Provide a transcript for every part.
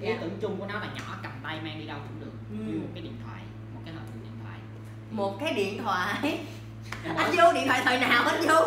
ý Dạ. tưởng chung của nó là nhỏ cầm tay mang đi đâu cũng được Ừ. như một cái điện thoại một cái hộp đựng điện thoại. Một cái điện thoại. Anh du điện thoại thời nào anh du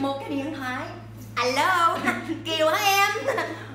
một cái điện thoại. Alo kiều hả em?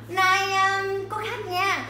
Nay um, có khách nha.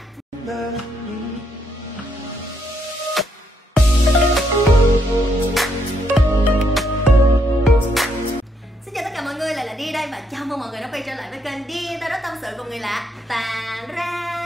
Xin chào tất cả mọi người, lại là Đi đây và chào mừng mọi người đã quay trở lại với kênh Đi ta đó tâm sự cùng người lạ. Tà ra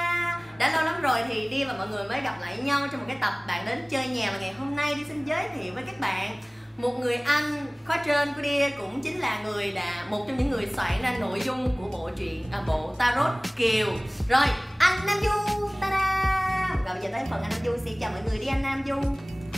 Đã lâu lắm rồi thì Đi và mọi người mới gặp lại nhau trong một cái tập bạn đến chơi nhà Và ngày hôm nay Đi xin giới thiệu với các bạn. Một người anh khóa trên của Đi cũng chính là người là một trong những người soạn ra nội dung của bộ truyện à, bộ Tarot Kiều. Rồi, anh Nam Du, ta-da! Và bây giờ tới phần anh Nam Du sẽ chào mọi người đi anh Nam Du.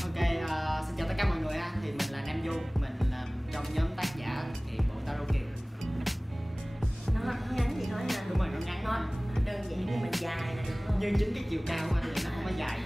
Ok ờ, xin chào tất cả mọi người ha. Thì mình là Nam Du mình làm trong nhóm tác giả thì bộ Tarot Kiều. Nó, nó ngắn gì nói nè đúng rồi nó ngắn. Nó đơn giản như mình dài không? Như chính cái chiều cao của anh thì nó không có dài.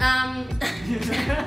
Um,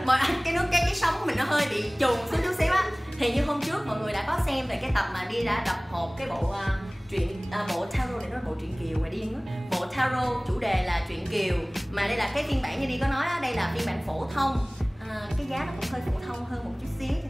mọi cái nước cái cái sống của mình nó hơi bị trùng xuống chút xíu á. Thì như hôm trước mọi người đã có xem về cái tập mà đi đã đọc hộp cái bộ ờ, uh, truyện à, ờ, bộ tarot này nó là bộ truyện kiều ngoài điên á bộ tarot chủ đề là truyện kiều mà đây là cái phiên bản như đi có nói đó, đây là phiên bản phổ thông. À, cái giá nó cũng hơi phổ thông hơn một chút xíu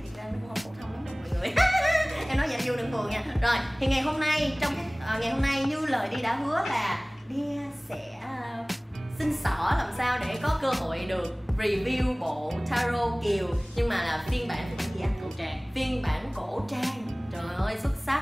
người em nói vậy vui đừng buồn nha. Rồi thì ngày hôm nay trong cái uh, ngày hôm nay như lời đi đã hứa là đi à, sẽ uh, xin xỏ làm sao để có cơ hội được review bộ tarot kiều. Nhưng mà là phiên bản của gì anh cổ trang. Phiên bản cổ trang. Trời ơi xuất sắc.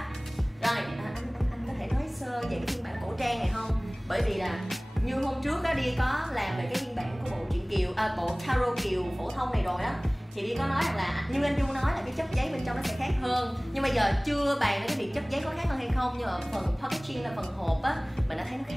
Rồi anh, anh anh có thể nói sơ về cái phiên bản cổ trang này không? Bởi vì là như hôm trước á đi có làm về cái phiên bản của bộ truyện kiều à, bộ tarot kiều phổ thông này rồi á thì đi có nói rằng là như anh Du nói là cái chất giấy bên trong nó sẽ khác hơn. Nhưng bây giờ chưa bàn đến cái việc chất giấy có khác hơn hay không nhưng mà phần packaging là phần hộp á mình đã thấy nó khác.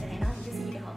Mình nói một chút về cái hộp.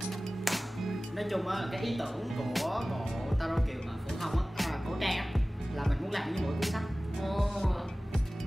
Nói chung á cái ý tưởng của bộ Tarot Kiều mà phổ thông á à, cổ trang á là mình muốn làm như mỗi cuốn sách. Ồ,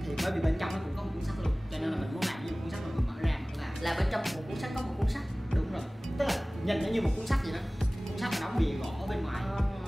thì bởi vì bên trong nó cũng có một cuốn sách luôn cho nên là mình muốn làm như một cuốn sách mà mình mở ra mình làm. Là bên trong một cuốn sách có một cuốn sách. Đúng rồi. Tức là nhìn nó như một cuốn sách vậy đó. Cuốn sách mà đóng bìa gỗ bên ngoài. Như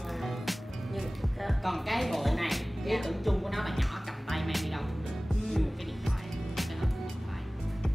còn cái bộ này cái Dạ. tưởng chung của nó là nhỏ cầm tay mang đi đâu cũng được. Như một cái điện thoại cái hộp điện thoại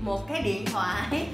một cái điện thoại.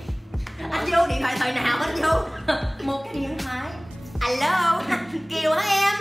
Anh vô điện thoại thời nào anh vô? Một cái điện thoại. Alo kiều hả em?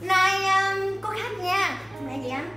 Nay um, có khách nha. Này gì anh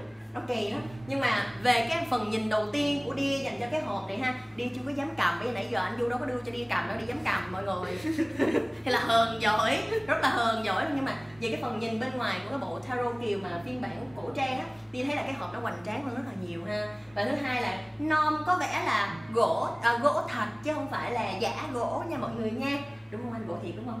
nó kỳ lắm nhưng mà về cái phần nhìn đầu tiên của đi dành cho cái hộp này ha đi chưa có dám cầm bây giờ nãy giờ anh Du đâu có đưa cho đi cầm đâu đi dám cầm mọi người. Thì là hờn giỏi rất là hờn giỏi. Luôn nhưng mà về cái phần nhìn bên ngoài của cái bộ tarot kiều mà phiên bản cổ trang á đi thấy là cái hộp nó hoành tráng hơn rất là nhiều ha. Và thứ hai là non có vẻ là gỗ à, gỗ thật chứ không phải là giả gỗ nha mọi người nha. Đúng không anh? Gỗ thiệt đúng không.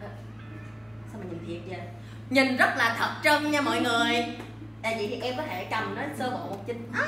À, sao mà nhìn thiệt vậy? Nhìn rất là thật trân nha mọi người à, vậy thì em có thể cầm nó sơ bộ một chân à,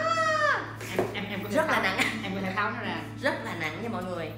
em em em có rất là nặng. Em có thể tháo nó ra. Rất là nặng nha mọi người.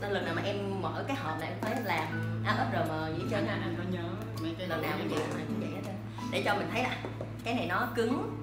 Nên lần nào mà em mở cái hộp này em phải làm ASRM gì hết trơn anh, có nhớ. Mấy cái lần nào cũng vậy mà cũng vậy hết để cho mình thấy là cái này nó cứng.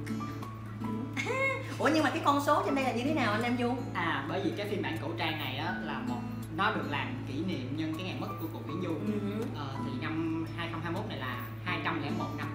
Ủa nhưng mà cái con số trên đây là như thế nào anh em du à bởi vì cái phiên bản cổ trang này á là một nó được làm kỷ niệm nhân cái ngày mất của cụ Nguyễn Du. Ừ. ờ, thì năm 2021 này là 201 năm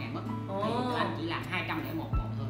làm 201 bộ thôi.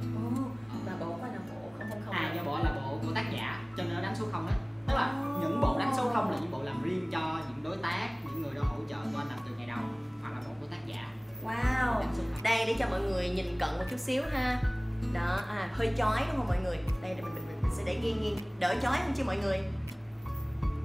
Và bộ có là bộ không không không à do bộ là bộ của tác giả cho nên nó đánh số không hết tức là những bộ đánh số không là những bộ làm riêng cho những đối tác những người đó hỗ trợ tụi anh làm từ ngày đầu hoặc là bộ của tác giả. Wow. Đây để cho mọi người nhìn cận một chút xíu ha. Đó à, hơi chói đúng không mọi người? Đây để mình, mình, mình sẽ để nghiêng nghiêng đỡ chói không chứ mọi người.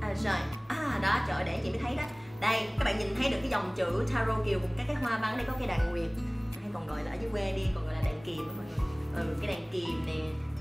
À rồi à đó trời để chị mới thấy đó. Đây các bạn nhìn thấy được cái dòng chữ tarot kiều cùng các cái hoa văn đây có cái đàn nguyệt còn gọi là ở dưới quê đi còn gọi là đàn kiềm mọi người. Ừ, cái đàn kiềm nè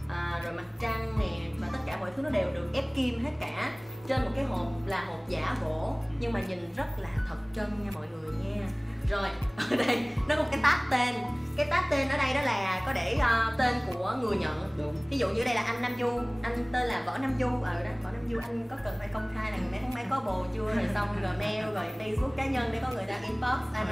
à, rồi mặt trăng nè và tất cả mọi thứ nó đều được ép kim hết cả. Trên một cái hộp là hộp giả gỗ nhưng mà nhìn rất là thật chân nha mọi người nha. Rồi ở đây nó có một cái tag tên. Cái tag tên ở đây đó là có để ờ, tên của người nhận. Đúng. Ví dụ như đây là anh Nam Du anh tên là Võ Nam Du. Ở đó Võ Nam Du anh có cần phải công khai là mấy tháng mấy có bồ chưa? Rồi xong Gmail rồi Facebook cá nhân để có người ta inbox anh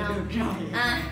không? à,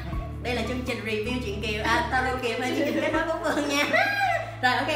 đây là chương trình review chuyện kiều à tarot kiều hay chương trình kết nối bốn phương nha rồi ok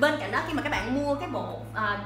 bên cạnh đó khi mà các bạn mua cái bộ à,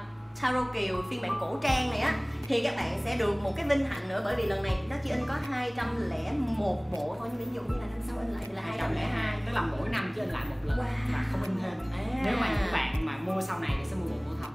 tarot kiều phiên bản cổ trang này á thì các bạn sẽ được một cái vinh hạnh nữa bởi vì lần này nó chỉ in có 201 bộ thôi nhưng ví dụ như là năm sau in lại thì là 202 tức là mỗi năm chỉ in lại một lần Wow. và không in thêm à. nếu mà những bạn mà mua sau này thì sẽ mua bộ phổ thông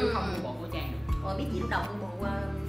chứ Ừm. không mua bộ biết gì lúc đầu hơn bộ uh,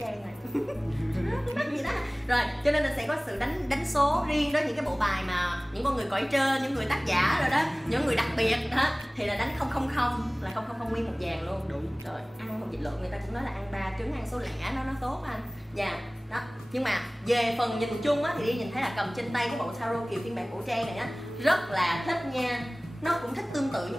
trang này. Gì đó rồi cho nên là sẽ có sự đánh đánh số riêng đó những cái bộ bài mà những con người cõi trên những người tác giả rồi đó những người đặc biệt đó thì là đánh không không không là không không không nguyên một vàng luôn. Đúng. Rồi ăn một dịch lượng người ta cũng nói là ăn ba trứng ăn số lẻ nó nó tốt anh. Dạ đó. Nhưng mà về phần nhìn chung á thì đi nhìn thấy là cầm trên tay cái bộ tarot kiều phiên bản cổ trang này á rất là thích nha. Nó cũng thích tương tự những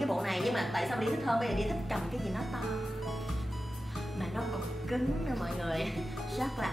cái bộ này nhưng mà tại sao đi thích hơn? Bây giờ đi thích cầm cái gì nó to mà nó còn cứng nữa mọi người. Rất là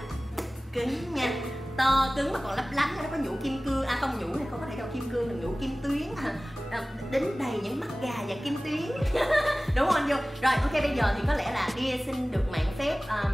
cứng nha. To cứng mà còn lấp lánh nó có nhũ kim cương à không nhũ thì không có thể đâu kim cương được nhũ kim tuyến. À, à, đính đầy những mắt gà và kim tuyến. Đúng không anh vô rồi ok bây giờ thì có lẽ là đi xin được mạng phép um,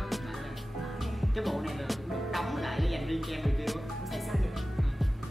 cái bộ này là đóng lại để dành riêng cho em review á sao sao vậy?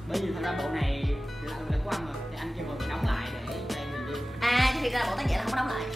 Bởi vì thật ra bộ này là là của anh mà thì anh kêu mọi người đóng lại để cho em review à thì ra bộ tác giả là không có đóng lại.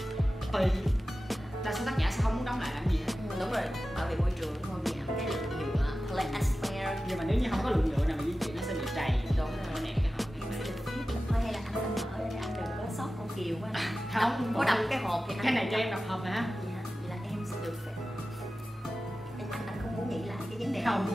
Tùy. Đa số tác giả sẽ không muốn đóng lại làm gì hết. ừ, đúng rồi bảo vệ môi trường thôi giảm cái lượng nhựa plasmare nhưng mà nếu như không có lượng nhựa nào mà di chuyển nó sẽ bị trầy đúng rồi. hộp thôi hay là anh anh mở để anh đừng có sót con kiều quá. Không. có đập cái hộp thì anh cái này cho em đập hộp hả Dạ, vậy là em sẽ được phép. Anh, anh, anh không muốn nghĩ lại cái vấn đề Không.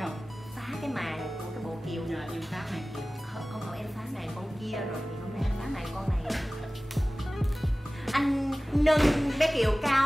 không. phá cái màn của cái bộ kiều giờ em pháp này kìa không, không hỏi em phá màn con kia rồi thì hôm nay anh phá màn con này? Anh nâng bé kiều cao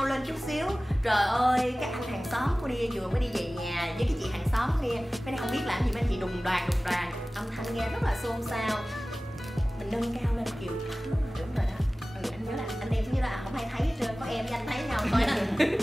trời ơi các anh hàng xóm của đi vừa mới đi về nhà với cái chị hàng xóm kia. Mấy này không biết làm gì mấy anh chị đùng đoàn đùng đoàn âm thanh nghe rất là xôn xao. Mình nâng cao lên kiểu à, đúng rồi đó. Ừ, anh nhớ là anh em như là à, không ai thấy hết trơn có em với anh thấy nhau thôi.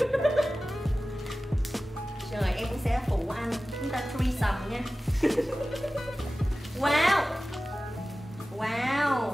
Rồi em cũng sẽ phụ anh. Chúng ta threesome nha. Wow! Wow!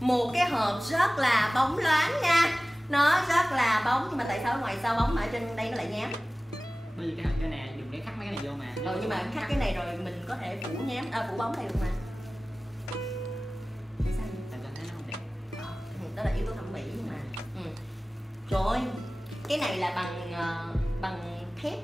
Một cái hộp rất là bóng loáng nha nó rất là bóng nhưng mà tại sao ngoài sao bóng mà ở trên đây nó lại nhám? Bởi vì cái cái này dùng để khắc mấy cái này vô mà. Ừ nhưng mà khắc cái này rồi mình có thể phủ nhám à phủ bóng này được mà. Tại sao tại cho thấy nó không đẹp. Ờ, ừ, đó là yếu tố thẩm mỹ nhưng mà ừ. rồi cái này là bằng ờ, bằng thép.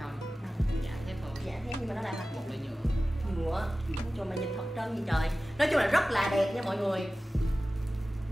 Không dạ thép thôi. Dạ thép nhưng mà nó lại bằng một loại nhựa. nhựa. Nói chung mà nhìn thật trơn như trời. Nói chung là rất là đẹp nha mọi người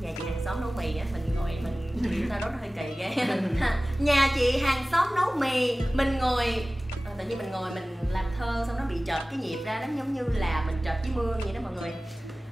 nhà chị hàng xóm nấu mì á mình ngồi mình người ta đó nó hơi kỳ ghê. Nhà chị hàng xóm nấu mì mình ngồi à, tự nhiên mình ngồi mình làm thơ xong nó bị trợt cái nhịp ra nó giống như là mình trợt với mưa vậy đó mọi người.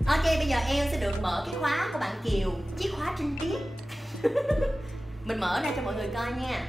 Ok bây giờ em sẽ được mở cái khóa của bạn kiều chiếc khóa trinh tiết. Mình mở ra cho mọi người coi nha.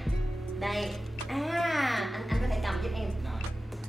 Đây. À anh anh có thể cầm giúp em.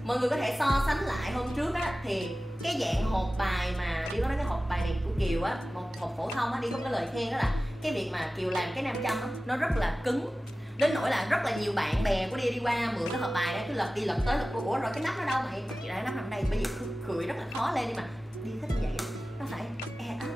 Mọi người có thể so sánh lại hôm trước á thì cái dạng hộp bài mà đi có nói cái hộp bài này của kiều á một hộp phổ thông á đi có cái lời khen đó là cái việc mà kiều làm cái nam châm á nó rất là cứng. Đến nỗi là rất là nhiều bạn bè của đi đi qua mượn cái hộp bài đó cứ lật đi lật tới lật lui. Ủa rồi cái nắp nó đâu mày chị đã nắp nằm đây bởi vì cười, rất là khó lên đi mà đi thích như vậy nó phải e ấp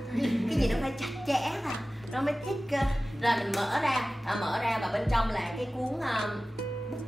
cái gì nó phải chặt chẽ vào nó mới thích cơ rồi mình mở ra à, mở ra và bên trong là cái cuốn um,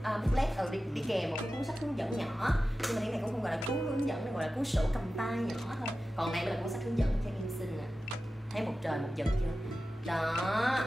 à, booklet ừ, đi, đi kèm một cái cuốn sách hướng dẫn nhỏ. Nhưng mà cái này cũng không gọi là cuốn hướng dẫn này gọi là cuốn sổ cầm tay nhỏ thôi. Còn này mới là cuốn sách hướng dẫn cho em xin nè. Thấy một trời một vực chưa? Đó.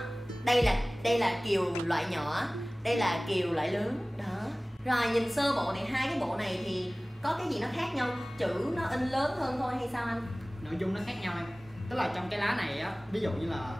Đây là đây là kiều loại nhỏ đây là kiều loại lớn. Đó. Rồi nhìn sơ bộ thì hai cái bộ này thì có cái gì nó khác nhau? Chữ nó in lớn hơn thôi hay sao anh? Nội dung nó khác nhau em. Tức là trong cái lá này á ví dụ như là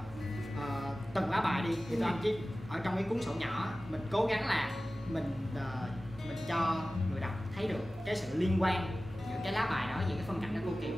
ờ, từng lá bài đi thì Ừ. tụi anh chỉ ở trong cái cuốn sổ nhỏ mình cố gắng là mình ờ, mình cho người đọc thấy được cái sự liên quan giữa cái lá bài đó giữa cái phân cảnh đó của kiều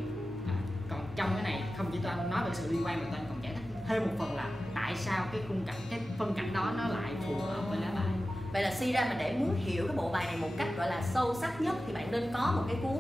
à, còn trong cái này không chỉ anh nói về sự liên quan mà anh còn giải thích thêm một phần là tại sao cái khung cảnh cái phân cảnh đó nó lại phù hợp với lá bài. Vậy là suy ra mà để muốn hiểu cái bộ bài này một cách gọi là sâu sắc nhất thì bạn nên có một cái cuốn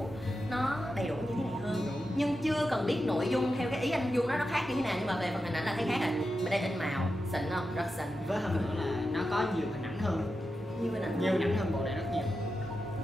nó đầy đủ như thế này hơn. Đúng. Nhưng chưa cần biết nội dung theo cái ý anh dung đó nó khác như thế nào nhưng mà về phần hình ảnh là thấy khác rồi. Bên đây in màu xịn không? Rất xịn. Với hơn nữa là nó có nhiều hình ảnh hơn như bên ảnh nhiều hình ảnh hơn bộ này rất nhiều.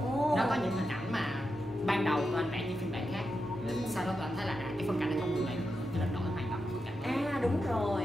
Ồ. nó có những hình ảnh mà ban đầu tụi anh vẽ những phiên bản khác. Sau đó tụi anh thấy là à, cái phân cảnh này không được này cho nên đổi hoàn toàn phân cảnh à đúng rồi.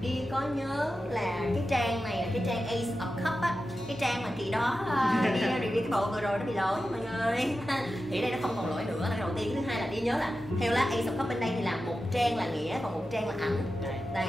Đi có nhớ là cái trang này là cái trang Ace of Cup á. Cái trang mà kỳ đó uh, đi review cái bộ vừa rồi nó bị lỗi mọi người. Thì đây nó không còn lỗi nữa là cái đầu tiên. Thứ hai là đi nhớ là theo lá Ace of Cup bên đây thì là một trang là nghĩa còn một trang là ảnh. Đây. Đây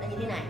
là như thế này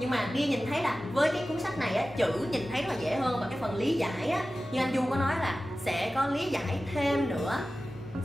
nhưng mà đi nhìn thấy là với cái cuốn sách này á, chữ nhìn thấy rất là dễ hơn và cái phần lý giải á. Như anh Du có nói là sẽ có lý giải thêm nữa,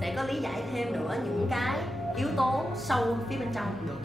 sẽ có lý giải thêm nữa những cái yếu tố sâu phía bên trong. Được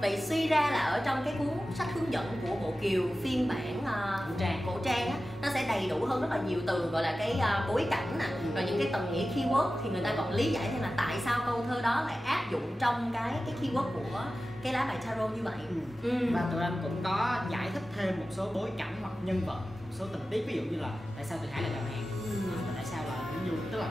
vậy suy ra là ở trong cái cuốn sách hướng dẫn của bộ kiều phiên bản uh, cổ trang cổ trang á nó sẽ đầy đủ hơn rất là nhiều từ gọi là cái uh, bối cảnh nè Ừ. rồi những cái tầng nghĩa keyword thì người ta còn lý giải thêm là tại sao câu thơ đó lại áp dụng trong cái cái keyword của cái lá bài tarot như vậy Ừ. ừ. và tụi anh cũng có giải thích thêm một số bối cảnh hoặc nhân vật một số tình tiết ví dụ như là tại sao từ hải lại đầu hàng Ừ. và tại sao là ví dụ tức là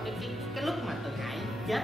cái cái cái lúc mà từ hải chết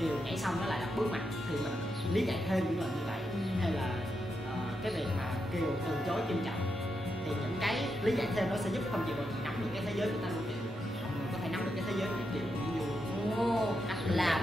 kiều nhảy xong nó lại là bước mặt thì mình lý giải thêm những lần như vậy hay là ờ, cái việc mà kiều từ chối kim trọng thì những cái lý giải thêm nó sẽ giúp không chỉ người nắm được cái thế giới của ta luôn người có thể nắm được cái thế giới của kiều cũng như là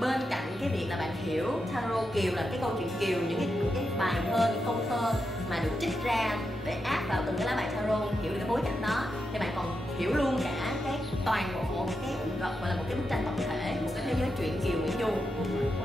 bên cạnh cái việc là bạn hiểu tarot kiều là cái câu chuyện kiều những cái, những cái bài thơ những câu thơ mà được trích ra để áp vào từng cái lá bài tarot hiểu được cái bối cảnh đó thì bạn còn hiểu luôn cả cái toàn bộ một cái gọi là một cái bức tranh tổng thể một cái thế giới truyện kiều nguyễn du.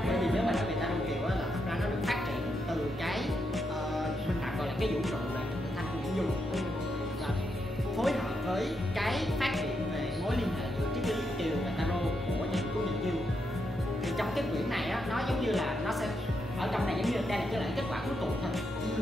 Bởi vì nếu mà nói về cái vũ trụ là trục tự thanh của Nguyễn Du và phối hợp với cái phát triển về mối liên hệ giữa triết lý kiều và tarot của nhà của Nhật Du thì trong cái quyển này á nó giống như là nó sẽ ở trong này giống như đây là cái lại kết quả cuối cùng thôi.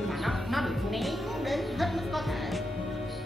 Mà nó nó được nén đến hết mức có thể.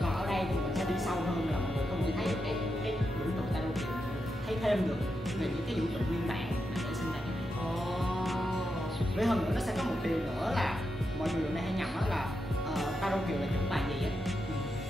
Còn ở đây thì mình sẽ đi sâu hơn là mọi người không chỉ thấy được cái cái vũ trụ tarot kiều thấy thêm được về những cái vũ trụ nguyên bản mà để sinh ra cái này với hơn nữa nó sẽ có một điều nữa là mọi người này hay nhầm đó là uh, tarot kiều là chủng bài gì á?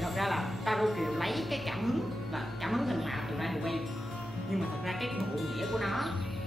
Thật ra là tarot kiều lấy cái cảm hứng và cảm hứng hình họa từ Rider Waite nhưng mà thật ra cái bộ nghĩa của nó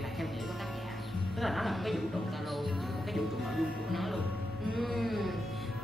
là theo nghĩa của tác giả. Tức là nó là một cái vũ trụ tarot một cái vũ trụ nội dung của nó luôn. Ừm.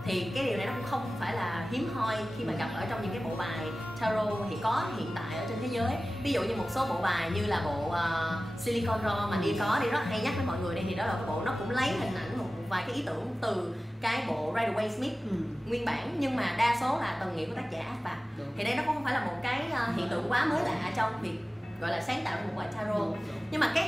thì cái điều này nó cũng không phải là hiếm hoi khi mà gặp ở trong những cái bộ bài tarot thì có hiện tại ở trên thế giới. Ví dụ như một số bộ bài như là bộ uh, Silicon Raw mà đi có đi rất hay nhắc với mọi người đây thì đó là cái bộ nó cũng lấy hình ảnh một vài cái ý tưởng từ cái bộ Rider Waite Smith. Ừ. nguyên bản nhưng mà đa số là tầng nghĩa của tác giả áp vào thì đây nó cũng không phải là một cái uh, hiện tượng quá mới lạ trong việc gọi là sáng tạo một bài tarot đúng, đúng. nhưng mà cái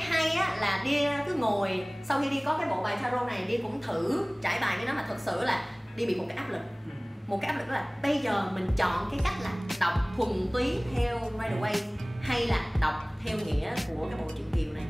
hay á là đi cứ ngồi sau khi đi có cái bộ bài tarot này đi cũng thử trải bài với nó mà thật sự là đi bị một cái áp lực Ừ. một cái áp lực đó là bây giờ mình chọn cái cách là đọc thuần túy theo Rider Waite hay là đọc theo nghĩa của cái bộ truyện kiều này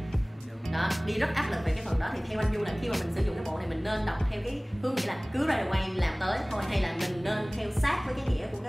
đó, đi rất áp lực về cái phần đó. Thì theo anh Du là khi mà mình sử dụng cái bộ này, mình nên đọc theo cái hướng nghĩa là cứ right away làm tới thôi, hay là mình nên theo sát với cái nghĩa của cái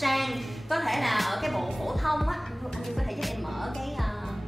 sang. Có thể là ở cái bộ phổ thông á anh anh có thể giúp em mở cái uh,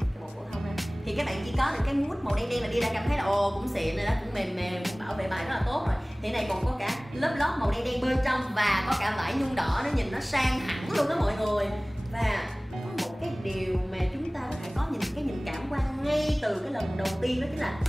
cái bộ phổ thông này thì các bạn chỉ có được cái mút màu đen đen là đi ra cảm thấy là ồ cũng xịn rồi đó cũng mềm mềm cũng bảo vệ bài rất là tốt rồi. Thì này còn có cả lớp lót màu đen đen bên trong và có cả vải nhung đỏ nó nhìn nó sang hẳn luôn đó mọi người. Và có một cái điều mà chúng ta có thể có nhìn cái nhìn cảm quan ngay từ cái lần đầu tiên đó chính là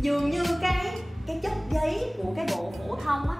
dường như cái cái chất giấy của cái bộ phổ thông á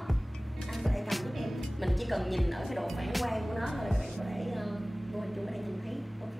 mình chỉ cần nhìn ở cái độ phản quang của nó thôi là các bạn có thể uh, vô hình chung có thể nhìn thấy. Ok.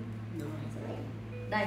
Đây.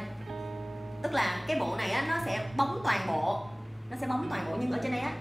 Tức là cái bộ này á nó sẽ bóng toàn bộ. Nó sẽ bóng toàn bộ nhưng ở trên đây á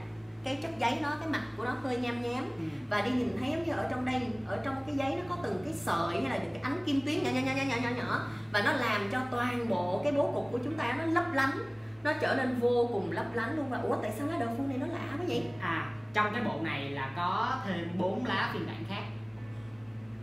cái chất giấy nó cái mặt của nó hơi nham nhám. Ừ. và đi nhìn thấy giống như ở trong đây ở trong cái giấy nó có từng cái sợi hay là những cái ánh kim tuyến nhỏ nhỏ nhỏ nhỏ nhỏ nhỏ và nó làm cho toàn bộ cái bố cục của chúng ta nó lấp lánh. Nó trở nên vô cùng lấp lánh luôn. Và ủa tại sao lá đậu phương này nó lạ quá vậy? À trong cái bộ này là có thêm bốn lá phiên bản khác.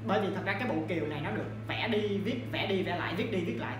Bởi vì thật ra cái bộ kiều này nó được vẽ đi viết vẽ đi vẽ lại viết đi viết lại.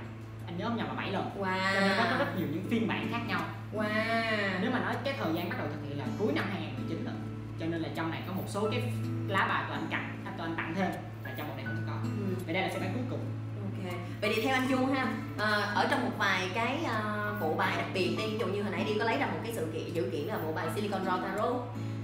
Anh nhớ không nhầm là bảy lần. Cho nên nó có wow rất nhiều những phiên bản khác nhau. Wow. Nếu mà nói cái thời gian bắt đầu thực hiện là cuối năm 2019 rồi cho nên là trong này có một số cái lá bài tụi anh cặn à, tụi anh tặng thêm và trong bộ này không có. Ừ. vậy đây là phiên bản cuối cùng. Ok. Ok vậy thì theo anh Dung ha à, ở trong một vài cái uh, bộ bài đặc biệt đi ví dụ như hồi nãy đi có lấy ra một cái sự kiện dữ kiện là bộ bài Silicon Raw Tarot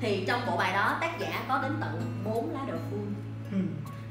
thì trong bộ bài đó tác giả có đến tận 4 lá đồ full. Ừ.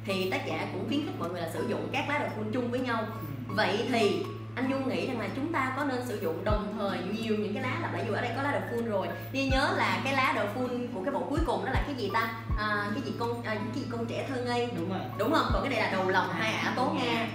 thì tác giả cũng khuyến khích mọi người là sử dụng các lá đồ full chung với nhau. Ừ. vậy thì anh Dung nghĩ rằng là chúng ta có nên sử dụng đồng thời nhiều những cái lá là tại dù ở đây có lá đồ full rồi. Đi nhớ là cái lá đồ full của cái bộ cuối cùng đó là cái gì ta? À, cái gì con à, cái gì con trẻ thơ ngây? Đúng rồi. Đúng không? Còn cái này là đầu lòng hai ả tố nga. Ừ.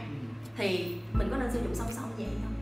thì mình có nên sử dụng song song vậy không?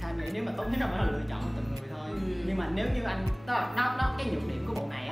Thành nghĩ nếu mà tốt nhất là phải là lựa chọn từng người thôi. Ừ. nhưng mà nếu như anh đó nó nó cái nhược điểm của bộ này vì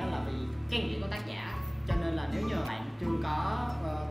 cái nghĩa của tác giả. Cho nên là nếu như bạn chưa có ờ,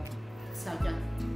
sao cho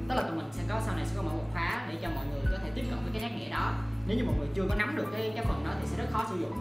tức là tụi mình sẽ có sau này sẽ có mở một khóa để cho mọi người có thể tiếp cận với cái nét nghĩa đó. Nếu như mọi người chưa có nắm được cái cái phần đó thì sẽ rất khó sử dụng.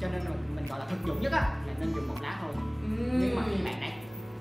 Cho nên mình, mình gọi là thực dụng nhất á là nên dùng một lá thôi. Nhưng mà khi bạn đã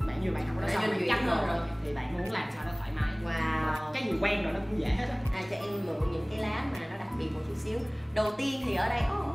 bạn như bạn học đó xong bạn chắc rồi. hơn rồi. thì bạn muốn làm sao nó thoải mái. Wow. Cái gì quen rồi nó cũng dễ hết á. À, cho em mượn những cái lá mà nó đặc biệt một chút xíu. Đầu tiên thì ở đây oh.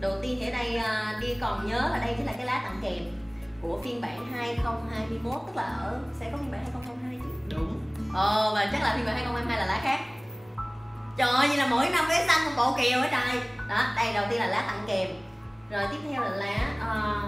Đầu tiên thì ở đây à, đi còn nhớ là đây chính là cái lá tặng kèm của phiên bản 2021 tức là ở sẽ có phiên bản 2022 chứ? Đúng. Ờ và chắc là phiên bản 2022 là lá khác. Trời ơi vậy là mỗi năm vé xanh một bộ kiều hả trời đó đây đầu tiên là lá tặng kèm. Rồi tiếp theo là lá ờ,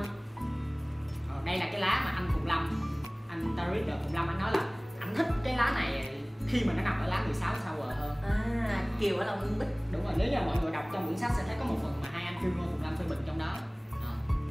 Ờ, đây là cái lá mà anh Phụng Lâm anh Tarit được Phụng Lâm anh nói là anh thích cái lá này khi mà nó nằm ở lá 16 Tower hơn. À, kiều ở lòng bích. Đúng rồi nếu như mọi người đọc trong quyển sách sẽ thấy có một phần mà chuyên ngôn Phụng Lâm phê bình trong đó. Ờ,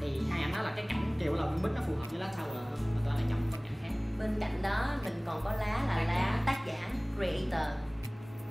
thì hai anh nói là cái cảnh ở lòng bích nó phù hợp với lá Tower hơn mà tôi lại chọn phân cảnh khác. Bên cạnh đó mình còn có lá là Tác lá giả. tác giả creator.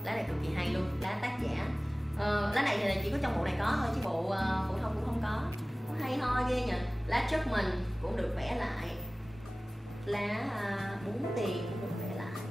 Lá này cực kỳ hay luôn lá tác giả. Ờ, lá này thì là chỉ có trong bộ này có thôi chứ bộ ờ, phổ thông cũng không có. Nó hay ho ghê nhỉ lá trước mình cũng được vẽ lại. Lá à, bốn tiền cũng được vẽ lại.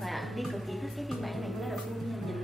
Và đi cực kỳ thích cái phiên bản này của lá đầu tiên nhìn là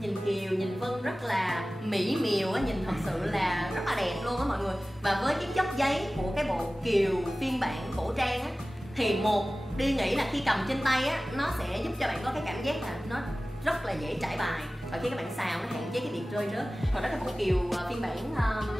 nhìn kiều nhìn vân rất là mỹ miều á nhìn thật sự là rất là đẹp luôn á mọi người. Và với cái chất giấy của cái bộ kiều phiên bản cổ trang á thì một đi nghĩ là khi cầm trên tay á nó sẽ giúp cho bạn có cái cảm giác là nó rất là dễ trải bài. Và khi các bạn xào nó hạn chế cái việc rơi rớt. Còn đó cái bộ kiều ờ, phiên bản um,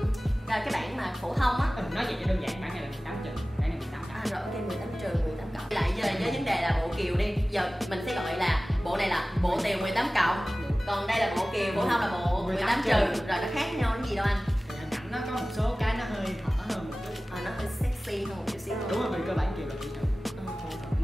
là cái bản mà phổ thông á. Ờ, nói vậy cho đơn giản bản này là 18 trừ bản này 18 À trừ rồi ok 18 trừ 18 cộng. Lại giờ nhớ vấn đề là bộ kiều đi. Giờ mình sẽ gọi là bộ này là bộ tiền 18 cộng Còn đây là bộ kiều, phổ thông là bộ 18 trừ Rồi nó khác nhau cái gì đâu anh? Hình ảnh nó có một số cái nó hơi thở hơn một chút. À, Nó hơi sexy hơn một chút xíu. Đúng rồi vì cơ bản kiều là chữ trừ mà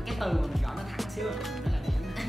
cái từ mà mình gọi nó thẳng xíu rồi nó là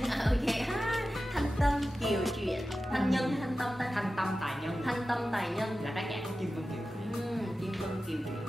À, ok ha Thanh tâm kiều chuyện. Thanh nhân hay thanh tâm ta. Thanh tâm tài nhân. Thanh tâm tài nhân. Là tác giả của Kim Vân Kiều. Ừm, Kim Vân kiều chuyện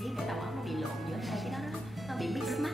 Biết cái đầu óc nó bị lộn giữa hai cái đó. Nó bị mix mắt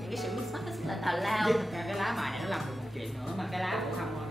Những cái sự mix mắt nó rất là tào lao. Cái lá bài này nó làm được một chuyện nữa mà cái lá phổ thông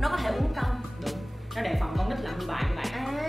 Nó có thể uống công đúng. Nó đề phòng con nít làm hư bài của bạn.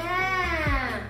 À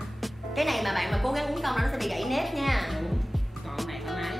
Cái này mà bạn mà cố gắng uống công là nó sẽ bị gãy nếp nha. Đúng. Còn này thoải mái.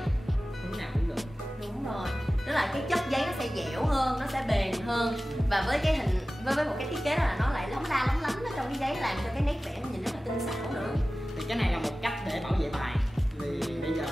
Hướng nào cũng được. Đúng rồi. Tức là cái chất giấy nó sẽ dẻo hơn, nó sẽ bền hơn. Và với cái hình, với với một cái thiết kế đó là nó lại lóng la lóng lánh ở trong cái giấy làm cho cái nét vẽ nó nhìn rất là tinh xảo nữa. Thì cái này là một cách để bảo vệ bài. Vì bây giờ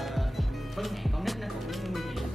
vấn nạn con nít nó cũng nguy hiểm.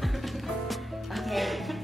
Ok,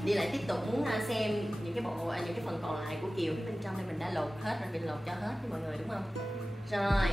đi lại tiếp tục muốn à, xem cái bộ à, những cái phần còn lại của Kiều phía bên trong đây mình đã lột hết rồi, mình lột cho hết với mọi người đúng không? Rồi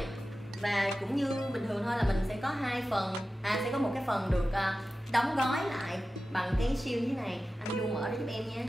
và cũng như bình thường thôi là mình sẽ có hai phần à sẽ có một cái phần được à, đóng gói lại bằng cái siêu như thế này. Anh Du mở ra giúp em nha.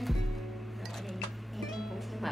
Rồi đi em em cũng sẽ mở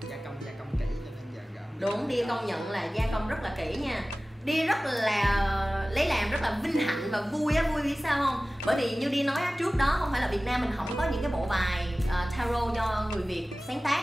còn gia công gia công kỹ cho nên giờ gỡ đúng đi công nhận là gia công rất là kỹ nha. Đi rất là lấy làm rất là vinh hạnh và vui á vui vì sao không bởi vì như đi nói trước đó không phải là việt nam mình không có những cái bộ bài uh, tarot cho người việt sáng tác.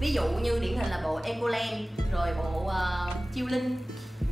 Ví dụ như điển hình là bộ Ecoland rồi bộ uh, chiêu linh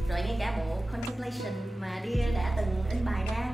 rồi ngay cả bộ contemplation mà đi đã từng in bài ra.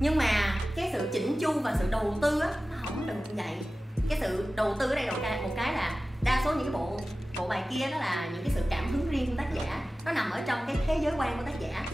Nhưng mà cái sự chỉnh chu và sự đầu tư á nó không được như vậy. Cái sự đầu tư ở đây đầu cái một cái là đa số những cái bộ bộ bài kia đó là những cái sự cảm hứng riêng của tác giả. Nó nằm ở trong cái thế giới quan của tác giả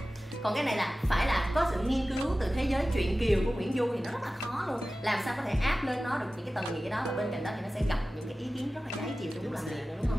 còn cái này là phải là có sự nghiên cứu từ thế giới truyện kiều của Nguyễn Du thì nó rất là khó luôn. Làm sao có thể áp lên nó được? Những cái tầng nghĩa đó và bên cạnh đó thì nó sẽ gặp những cái ý kiến rất là trái chiều trong lúc làm việc nữa đúng không?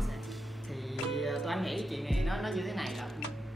Thì ờ, tụi anh nghĩ chuyện này nó nó như thế này là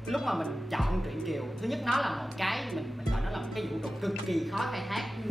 lúc mà mình chọn truyện kiều thứ nhất nó là một cái mình mình gọi nó là một cái vũ trụ cực kỳ khó khai thác. Ừ.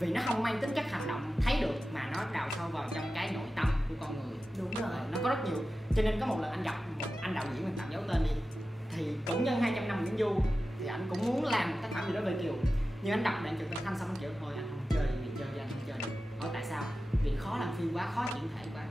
vì nó không mang tính chất hành động thấy được mà nó đào sâu vào trong cái nội tâm của con người. Đúng rồi. Ờ, nó có rất nhiều cho nên có một lần anh gặp một anh đạo diễn mình tạm giấu tên đi thì cũng nhân 200 năm Nguyễn Du. Thì anh cũng muốn làm một tác phẩm gì đó về Kiều nhưng anh đọc đoạn trừ Tân Thanh xong anh kiểu thôi anh không chơi vì chơi anh không chơi được. Hỏi tại sao? Vì khó làm phim quá khó chuyển thể quá.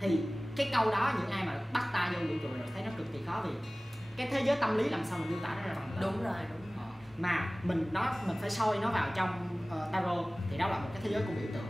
Thì cái câu đó những ai mà bắt tay vô vũ trụ rồi thấy nó cực kỳ khó vì cái thế giới tâm lý làm sao mình miêu tả nó ra bằng lời đúng rồi đúng Ờ, mà mình nó mình phải soi nó vào trong uh, tarot thì đó là một cái thế giới của biểu tượng.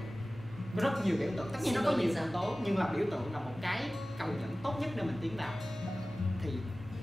Có rất nhiều biểu tượng tất nhiên nó có nhiều yếu tố nhưng là biểu tượng là một cái cầu dẫn tốt nhất để mình tiến vào. Thì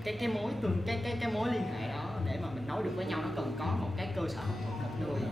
cái cái mối tương cái cái cái mối liên hệ đó để mà mình nói được với nhau nó cần có một cái cơ sở học thuật một người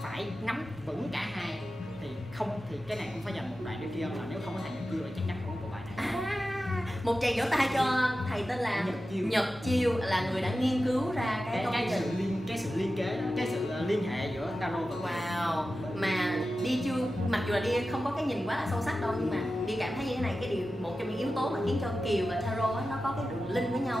phải nắm vững cả hai. Thì không thì cái này cũng phải dành một đoạn ghi âm là nếu không có thầy nhật chiêu là chắc chắn không có bài này. À, một tràng vỗ tay cho thầy tên là nhật chiêu. Nhật Chiêu là người đã nghiên cứu ra cái cái cái sự liên cái sự liên kế đó, cái sự ờ, liên hệ giữa tarot và Wow Mà đi chưa? Mặc dù là đi không có cái nhìn quá là sâu sắc đâu Nhưng mà đi cảm thấy như thế này Cái điều một trong những yếu tố mà khiến cho Kiều và Tarot á, Nó có cái đường link với nhau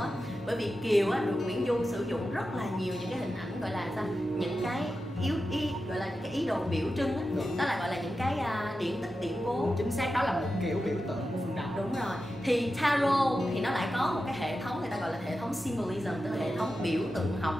á. Bởi vì Kiều á, được Nguyễn Du sử dụng rất là nhiều những cái hình ảnh Gọi là sao? Những cái yếu ý gọi là những cái ý đồ biểu trưng Đúng. đó là gọi là những cái à, điển tích điển cố. Chính xác đó là một kiểu biểu tượng của phương đông đúng rồi. Thì tarot thì nó lại có một cái hệ thống người ta gọi là hệ thống symbolism tức là hệ thống biểu tượng học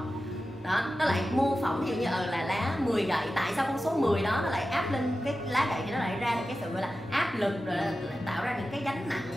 đó nó lại mô phỏng ví dụ như ờ là lá 10 gậy. Tại sao con số 10 đó nó lại áp lên cái lá gậy thì nó lại ra được cái sự gọi là áp lực rồi là, tạo ra những cái gánh nặng?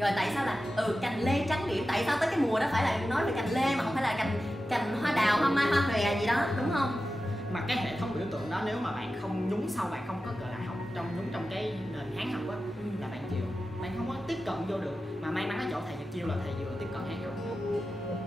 Rồi tại sao là ừ cành lê trắng điểm tại sao tới cái mùa đó phải là nói về cành lê mà không phải là cành cành hoa đào hoa mai hoa hòe gì đó đúng không? Mà cái hệ thống biểu tượng đó nếu mà bạn không nhúng sâu bạn không có gọi là học trong nhúng trong cái nền hán học á là bạn chịu. Bạn không có tiếp cận vô được. Mà may mắn ở chỗ thầy Nhật Chiêu là thầy vừa tiếp cận hán học.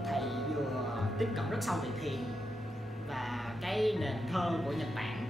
Thầy tiếp cận rất sâu về thiền và cái nền thơ của Nhật Bản.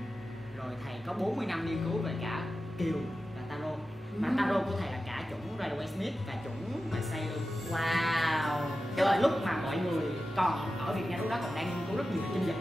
Rồi thầy có 40 năm nghiên cứu về cả kiều và tarot. Mà tarot của thầy là cả chuẩn Rider Smith và chuẩn Marseille. Luôn wow. Tức là lúc mà mọi người còn ở Việt Nam lúc đó còn đang nghiên cứu rất nhiều về kinh dịch.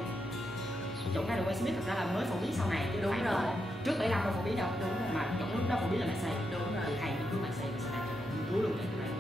Chuẩn Rider Smith thật ra là mới phổ biến sau này chứ Đúng phải rồi. là trước 75 đâu phổ biến đâu. Đúng rồi. mà chuẩn lúc đó phổ biến là Marseille. Đúng rồi. Thầy nghiên cứu Marseille và sau này nghiên cứu luôn về cái này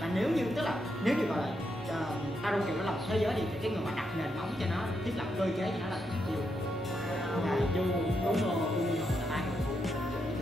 và nếu như tức là nếu như gọi là uh, tarot kiểu nó là một thế giới thì cái người mà đặt nền móng cho nó thiết lập cơ chế cho nó là thầy Chiêu và Du Bruno Uni là ba người phụ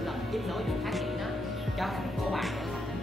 là tiếp nối việc phát triển nó cho thành để thành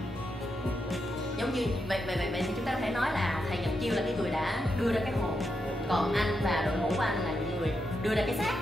giống như vậy vậy vậy vậy thì chúng ta có thể nói là thầy Nhật Chiêu là cái người đã đưa ra cái hồn còn anh và đội ngũ của anh là những người đưa ra cái xác.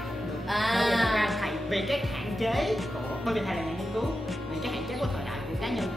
À. Vì ra thầy về cái hạn chế của bởi vì thầy là nhà nghiên cứu về cái hạn chế của thời đại của cá nhân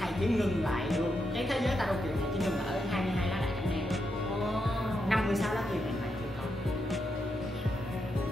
thầy chỉ ngừng lại được cái thế giới tarot kiểu thầy chỉ ngừng ở 22 lá đại cảm đen 56 lá kia thầy phải chưa có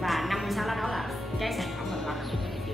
và 56 lá đó là cái sản phẩm mình hoàn thành cái này chưa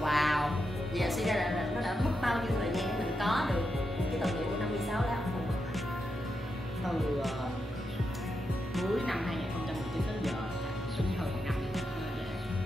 wow là suy ra là nó đã mất bao nhiêu thời gian để mình có được cái tầm liệu của 56 lá hồn từ ờ, cuối năm 2019 đến giờ tính hơn một năm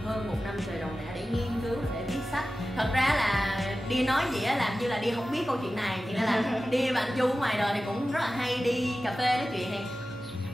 hơn một năm trời đồng đã để nghiên cứu để viết sách. Thật ra là đi nói gì á làm như là đi không biết câu chuyện này. Thì là đi anh du ngoài đời thì cũng rất là hay đi cà phê nói chuyện này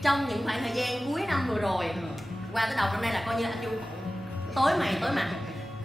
trong những khoảng thời gian cuối năm vừa rồi qua tới đầu năm nay là coi như anh du tối mày tối mặt.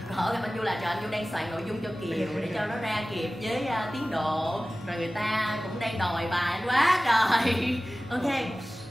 Hở gặp anh du là trời anh du đang soạn nội dung cho kiều để cho nó ra kịp với à, tiến độ. Rồi người ta cũng đang đòi bài quá trời. Ok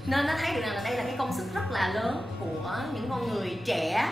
nên nó thấy được rằng là đây là cái công sức rất là lớn của những con người trẻ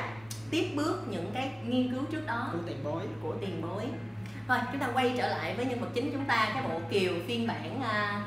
tiếp bước những cái nghiên cứu trước đó. Của tiền bối. Của tiền bối. Thôi chúng ta quay trở lại với nhân vật chính chúng ta cái bộ kiều phiên bản à,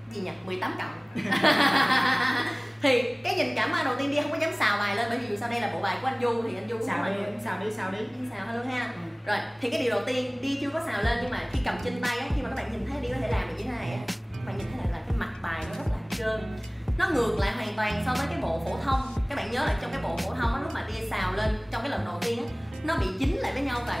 gì nhỉ 18 cộng. Thì cái nhìn cảm quan đầu tiên đi không có dám xào bài lên bởi vì sao đây là bộ bài của anh du thì anh du cũng là đi sao đi sao đi. Đi xào hơn ha. Ừ. rồi thì cái điều đầu tiên đi chưa có xào lên nhưng mà khi cầm trên tay á khi mà các bạn nhìn thấy đi có thể làm được như thế này á các bạn nhìn thấy là, là cái mặt bài nó rất là trơn. Nó ngược lại hoàn toàn so với cái bộ phổ thông. Các bạn nhớ là trong cái bộ phổ thông á lúc mà đi xào lên trong cái lần đầu tiên á nó bị dính lại với nhau và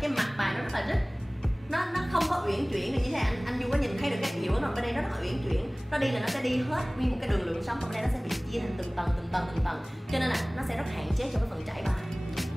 cái mặt bài nó rất là rít nó nó không có uyển chuyển được như thế. Anh anh du có nhìn thấy được cái hiệu ứng ở bên đây nó rất là uyển chuyển. Nó đi là nó sẽ đi hết nguyên một cái đường lượng sống còn bên đây nó sẽ bị chia thành từng tầng từng tầng từng tầng. Cho nên là nó sẽ rất hạn chế trong cái phần trải bài.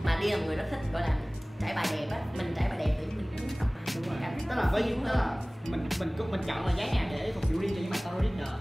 Mà đi là người rất thích gọi là trải bài đẹp á. Mình trải bài đẹp thì mình cũng đọc bài. Đúng rồi. Cảm tức là với yêu tức là mình mình cũng mình chọn là giá nhà để phục vụ riêng cho những bạn tarot reader.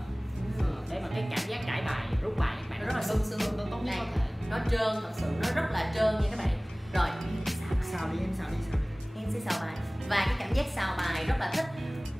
Ờ, để mà cái cảm giác trải bài rút bài các bạn Nó rất là sung sướng. tốt nhất có thể. nó trơn thật sự. Nó rất là trơn nha các bạn. Rồi. Sao đi em sao đi sao em sẽ xào bài và cái cảm giác xào bài rất là thích.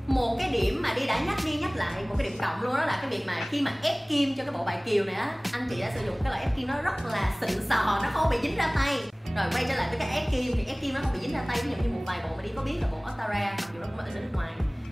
Một cái điểm mà đi đã nhắc đi nhắc lại, một cái điểm cộng luôn đó là cái việc mà khi mà ép kim cho cái bộ bài kiều này á, anh chị đã sử dụng cái loại ép kim nó rất là xịn sò, nó không bị dính ra tay. Rồi quay trở lại với cái ép kim thì ép kim nó không bị dính ra tay, ví dụ như một vài bộ mà đi có biết là bộ Ostara mặc dù nó cũng ở nước ngoài,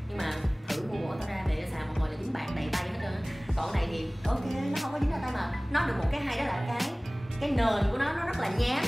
nhưng mà thử mua bộ Ostara về xài một hồi là dính bạc đầy tay hết trơn thì ok, nó không có dính ra tay mà. Nó được một cái hay đó là cái cái nền của nó nó rất là nhám.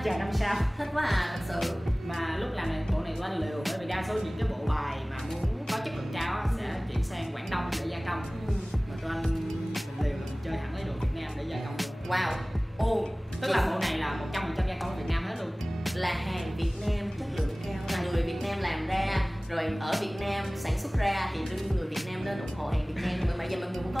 Chờ năm sau thích quá à thật sự. Mà lúc làm này bộ này anh liều bởi vì đa số những cái bộ bài mà muốn có chất lượng cao á, sẽ chuyển sang Quảng Đông để gia công. Ừ. mà tụi anh mình liều là mình chơi thẳng lấy đồ Việt Nam để gia công luôn wow. Ồ tức là bộ này là 100% gia công Việt Nam hết luôn. là hàng Việt Nam chất lượng cao. Là người Việt Nam làm ra rồi ở Việt Nam sản xuất ra thì đương nhiên người Việt Nam nên ủng hộ hàng Việt Nam. Mà bây giờ mọi người muốn có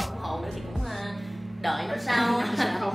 ủng hộ nữa thì cũng à, đợi năm sau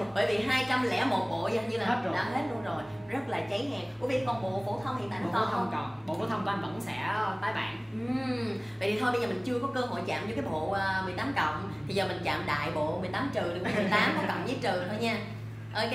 bởi vì 201 bộ như là Hết rồi. đã hết luôn rồi. Rất là cháy hàng Ủa vậy còn bộ phổ thông hiện tại nó bộ phổ thông còn. Bộ phổ thông của anh vẫn sẽ tái bản. Ừm, vậy thì thôi bây giờ mình chưa có cơ hội chạm vô cái bộ à, 18 cộng. Thì giờ mình chạm đại bộ 18 trừ được 18 có cộng với trừ thôi nha. Ok.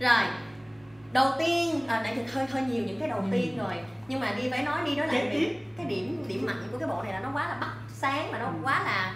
Rồi. Đầu tiên à, nãy thì hơi hơi nhiều những cái đầu Ừ. tiên rồi. Nhưng mà đi phải nói đi đó là Kế điểm, tiếp. cái điểm điểm mạnh của cái bộ này là nó quá là bắt sáng mà nó quá là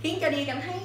khiến cho đi cảm thấy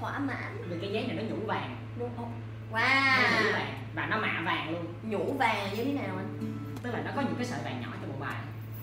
thỏa mãn. Vì cái giấy này nó nhũ vàng. Đúng không nó nhũ wow. vàng và nó mạ vàng luôn. Nhũ vàng là như thế nào anh? Tức là nó có những cái sợi vàng nhỏ trong bộ bài.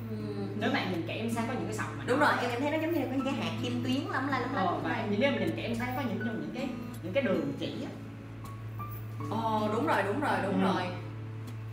Ừm, nếu bạn nhìn kỹ em sẽ có những cái sọc mà đúng nó- rồi em em thấy nó giống như là có những cái hạt kim tuyến lắm la lắm lắm ờ, và nếu em nhìn kỹ em sẽ có những trong những cái những cái đường chỉ á. Ồ đúng rồi đúng rồi đúng Ừ. rồi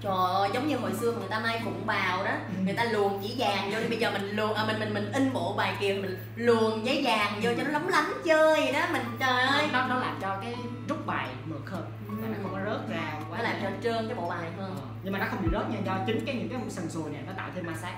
Trời ơi, giống như hồi xưa mà người ta may phụng bào đó Ừ. Người ta luồn chỉ vàng vô thì bây giờ mình luồn à, mình mình mình in bộ bài kiều mình luồn giấy vàng vô cho nó lóng lánh chơi vậy đó. Mình trời ơi. nó nó làm cho cái rút bài mượt hơn và nó không có rớt ra quá nó làm cho trơn cái bộ bài hơn. Ờ, nhưng mà nó không bị rớt nha do chính cái những cái sần sùi này nó tạo thêm ma sát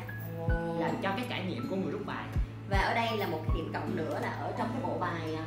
làm cho cái trải nghiệm của người rút bài. Và ở đây là một cái điểm cộng nữa là ở trong cái bộ bài à,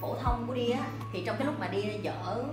phổ thông của đi á Thì trong cái lúc mà đi dở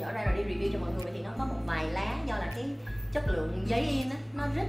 dở ra rồi đi review cho mọi người thì nó có một vài lá do là cái chất lượng giấy in á nó rít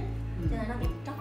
cho nên nó bị tróc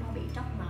nó bị tróc màu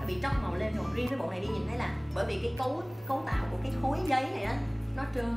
nó bị tróc màu lên rồi. Riêng cái bộ này đi nhìn thấy là bởi vì cái cấu cấu tạo của cái khối giấy này á nó trơn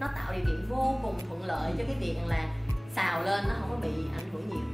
nó tạo điều kiện vô cùng thuận lợi cho cái việc là xào lên nó không có bị ảnh hưởng nhiều.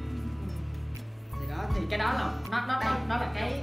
Thì đó thì cái đó là nó nó nó, nó là cái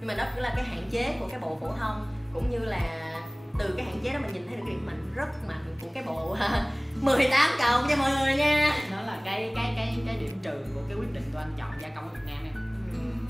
nhưng mà đó cũng là cái hạn chế của cái bộ phổ thông cũng như là từ cái hạn chế đó mình nhìn thấy được cái điểm mạnh rất mạnh của cái bộ 18 cộng cho mọi người nha. Nó là cái cái cái cái điểm trừ của cái quyết định của anh chọn gia công ở Việt Nam em.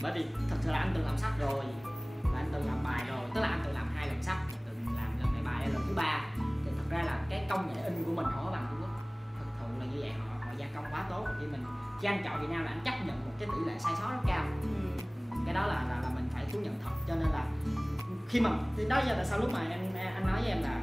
Bởi vì thật sự là anh từng làm sách rồi và anh từng làm bài rồi tức là anh từng làm hai lần sách từng làm lần này bài đây lần thứ ba. Thì thật ra là cái công nghệ in của mình có bằng Trung Quốc thật sự là như vậy họ họ gia công quá tốt. Khi mình khi anh chọn Việt Nam là anh chấp nhận một cái tỷ lệ sai sót rất cao. Cái đó là là, là mình phải thú nhận thật. Cho nên là khi mà thì đó giờ là sau lúc mà anh anh nói với em là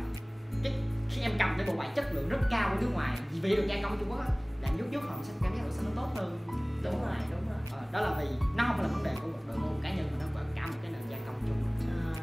cái khi em cầm cái bộ bài chất lượng rất cao của nước ngoài vì được gia công Trung Quốc á là nhút nhút họ sẽ cảm giác là sẽ nó tốt hơn. Đúng rồi đúng rồi. Ờ, đó là vì nó không phải là vấn đề của một đội ngũ cá nhân mà nó vẫn cả một cái nền gia công chung. À,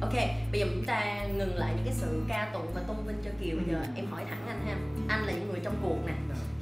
ok bây giờ chúng ta ngừng lại những cái sự ca tụng và tôn vinh cho kiều. Bây giờ Ừ. em hỏi thẳng anh ha. Anh là những người trong cuộc nè.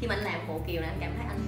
Khi mà anh làm bộ kiều này anh cảm thấy anh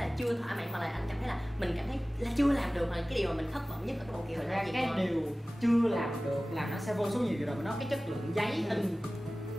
là chưa thỏa mãn hoặc là anh cảm thấy là mình cảm thấy là chưa làm được hoặc là cái điều mà mình thất vọng nhất ở cái bộ kiều Thật là gì cái điều chưa làm được là nó sẽ vô số nhiều điều rồi mà nó cái chất lượng giấy Ừ. in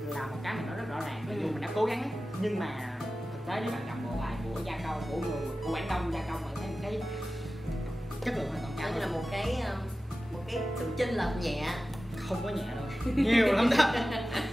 là một cái mà nó rất rõ ràng mặc dù Ừ. mình đã cố gắng nhưng mà thực tế nếu bạn cầm bộ bài của gia công của người của quảng đông gia công bạn thấy cái chất lượng hoàn toàn đó cao như là một cái um, một cái sự chênh lệch nhẹ không có nhẹ đâu nhiều lắm đó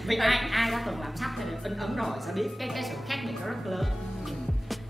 vì ai ai đã từng làm sách hay là in ấn rồi sẽ biết cái cái sự khác biệt nó rất lớn Ừ.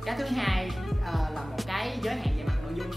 cái thứ hai ờ, là một cái giới hạn về mặt nội dung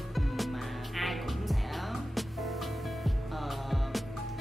mà ai cũng sẽ ờ,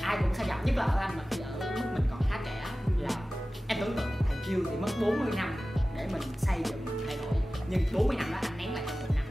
ai cũng sẽ gặp nhất là ở anh mà khi ở mức mình còn khá trẻ là em tưởng tượng thầy kêu thì mất 40 năm để mình xây dựng mình thay đổi. Nhưng 40 năm đó anh nén lại trong một năm.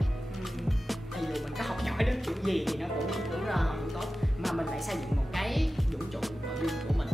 Thì dù mình có học giỏi đến kiểu gì thì nó cũng cũng rồi cũng tốt. Mà mình lại xây dựng một cái vũ trụ nội dung của mình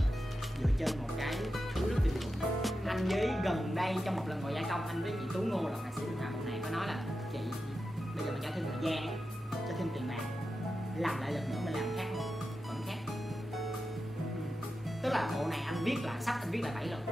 anh với gần đây trong một lần ngồi gia công anh với chị tú ngô là họa sĩ minh họa bộ này có nói là chị bây giờ mình cho thêm thời gian cho thêm tiền bạc làm lại lần nữa mình làm khác không vẫn khác. Ừ. tức là bộ này anh viết lại sách anh viết lại 7 lần.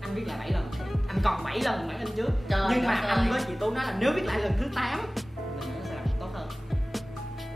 Anh viết lại 7 lần. Anh còn 7 lần bản in trước. Trời nhưng mà đất anh ơi. với chị tú nói là nếu viết lại lần thứ 8 mình nó sẽ làm tốt hơn.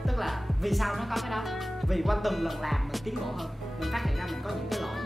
Tức là vì sao nó có cái đó? Vì qua từng lần làm mình tiến bộ hơn. Mình phát hiện ra mình có những cái lỗi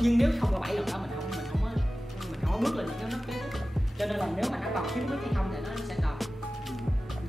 nhưng nếu không có bảy lần đó mình không mình không có mình không có bước lên những cái nấc kế cho nên là nếu mà nó còn khiếm khuyết hay không thì nó sẽ còn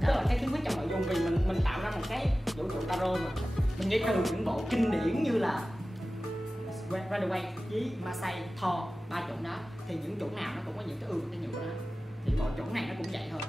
tức là cái khiếm khuyết trong nội dung vì mình mình tạo ra một cái vũ trụ tarot mà mình nghĩ từ những bộ kinh điển như là Waite với Masai Thor ba chủng đó thì những chủng nào nó cũng có những cái ưu cái nhược đó. Thì bộ chủng này nó cũng vậy thôi.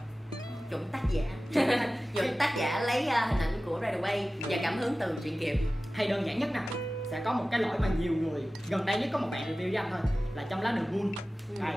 Chuẩn tác giả. Chuẩn tác giả lấy uh, hình ảnh của Waite và cảm hứng từ truyện kiều. Hay đơn giản nhất nè sẽ có một cái lỗi mà nhiều người gần đây nhất có một bạn review với anh thôi là trong lá The Moon. Ừ. đây.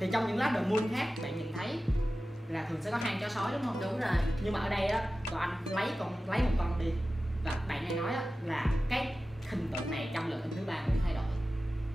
Thì trong những lá The Moon khác bạn nhìn thấy là thường sẽ có hang chó sói đúng không? Đúng rồi. Nhưng mà ở đây á tụi anh lấy con lấy một con đi. Và bạn này nói á, là cái hình tượng này trong lần thứ ba cũng thay đổi.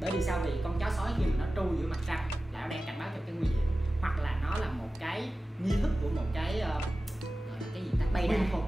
Bởi vì sao? Vì con chó sói khi mà nó tru giữa mặt trăng là nó đang cảnh báo cho cái nguy hiểm hoặc là nó là một cái nghi thức của một cái gọi là cái gì ta? Huyền đàn. thuật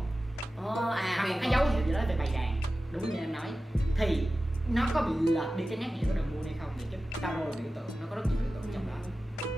Ồ, à hoặc một cái dấu hiệu gì đó về bày đàn đúng như em nói thì nó có bị lệch đi cái nét nghĩa của đồng mua hay không thì cái tarot là biểu tượng nó có rất nhiều biểu tượng trong đó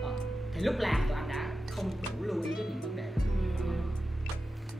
ờ. thì lúc làm tụi anh đã không đủ lưu ý đến những vấn đề đó. Ừ.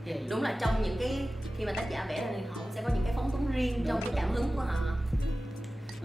Thì đúng là trong những cái khi mà tác giả vẽ ra thì họ sẽ có những cái phóng túng riêng trong cái cảm hứng của họ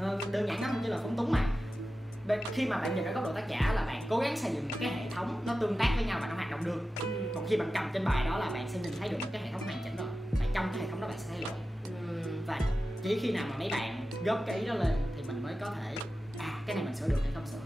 Ờ, đơn giản lắm chỉ là phóng túng mà khi mà bạn nhìn ở góc độ tác giả là bạn cố gắng xây dựng một cái hệ thống nó tương tác với nhau và nó hoạt động được còn khi bạn cầm trên bài đó là bạn sẽ nhìn thấy được một cái hệ thống hoàn chỉnh rồi và trong cái hệ thống đó bạn sẽ thấy lỗi Ừ. và chỉ khi nào mà mấy bạn góp cái ý đó lên thì mình mới có thể à cái này mình sửa được hay không sửa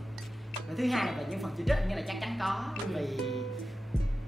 và thứ hai là về những phần chỉ trích anh nghĩ là chắc chắn có Ừ. vì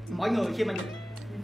mỗi người khi mà nhìn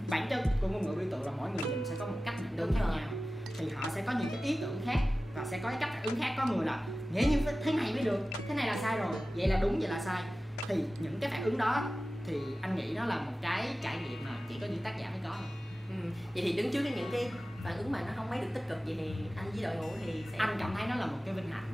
bản chất của ngôn ngữ biểu tượng là mỗi người nhìn sẽ có một cách nhận Đúng khác rồi. nhau thì họ sẽ có những cái ý tưởng khác và sẽ có cái cách phản ứng khác có người là nghĩa như thế này mới được thế này là sai rồi vậy là đúng vậy là sai thì những cái phản ứng đó thì anh nghĩ nó là một cái trải nghiệm mà chỉ có những tác giả mới có thôi. Ừ. vậy thì đứng trước những cái phản ứng mà nó không mấy được tích cực vậy thì anh với đội ngũ thì sẽ anh cảm thấy nó là một cái vinh hạnh.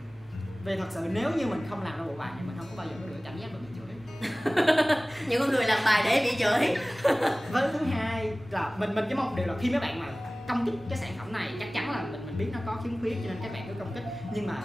Vì thật sự nếu như mình không làm ra bộ bài này mình không có bao giờ có được cảm giác mình bị chửi. Những con người làm bài để bị chửi. Với thứ hai là mình mình chỉ mong một điều là khi mấy bạn mà công kích cái sản phẩm này chắc chắn là mình mình biết nó có khiếm khuyết cho nên các bạn cứ công kích. Nhưng mà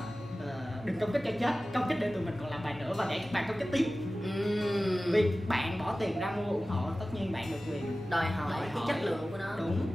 ờ, đừng công kích cho chết công kích để tụi mình còn làm bài nữa và để các bạn công kích tiếp. Ừ. vì bạn bỏ tiền ra mua ủng hộ tất nhiên bạn được quyền đòi hỏi Đòi cái hỏi. chất lượng của nó. Đúng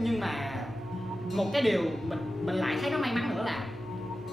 nhưng mà một cái điều mình mình lại thấy nó may mắn nữa là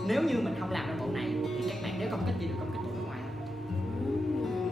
nếu như mình không làm ra bộ này thì các bạn nếu công kích chỉ được công kích tụi nước ngoài. Ừ.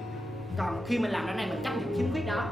còn khi mình làm ra này mình chấp nhận khiếm khuyết đó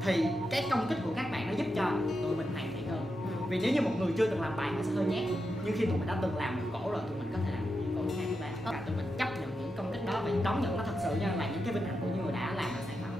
thì cái công kích của các bạn nó giúp cho tụi mình hoàn thiện hơn Ừ. vì nếu như một người chưa từng làm bài nó sẽ hơi nhát nhưng khi tụi mình đã từng làm một cổ rồi tụi mình có thể làm những cổ thứ ba và tụi mình chấp nhận những công kích đó và đón nhận nó thật sự nha là những cái vinh hạnh của những người đã làm ra sản phẩm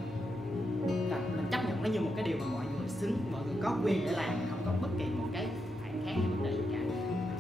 và mình chấp nhận nó như một cái điều mà mọi người xứng mọi người có quyền để làm không có bất kỳ một cái phản kháng hay vấn đề gì cả.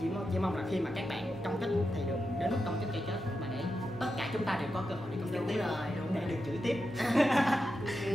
Chỉ mong, chỉ mong là khi mà các bạn công kích thì đừng đến mức công kích cho chết mà để tất cả chúng ta đều có cơ hội để công kích đúng tiếp rồi đúng để được chửi tiếp.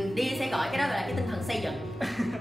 Đi sẽ gọi cái đó là cái tinh thần xây dựng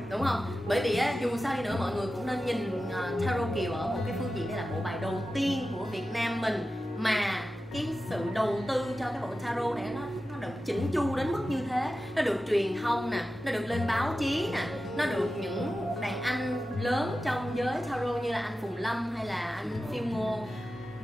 đúng không? Bởi vì á, dù sao đi nữa mọi người cũng nên nhìn uh, tarot kiều ở một cái phương diện đây là bộ bài đầu tiên của Việt Nam mình mà cái sự đầu tư cho cái bộ tarot này nó nó được chỉnh chu đến mức như thế. Nó được truyền thông nè nó được lên báo chí nè nó được những đàn anh lớn trong giới tarot như là anh Phùng Lâm hay là anh Phiêu Ngô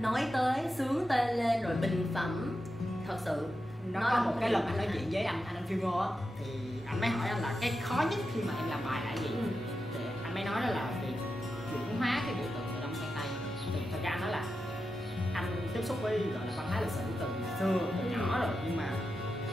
nói tới sướng tên lên rồi bình phẩm. Thật sự nó Nó có một cái lần anh nói chuyện với anh anh anh Phil Ngô á thì anh mới hỏi anh là cái khó nhất khi mà em làm bài là gì? Ừ. thì anh mới nói đó là việc chuyển hóa cái biểu tượng từ đông sang tây. Thì thật ra anh nói là anh tiếp xúc với gọi là văn hóa lịch sử từ xưa từ nhỏ rồi nhưng mà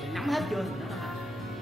mình nắm hết chưa thì nó là thật.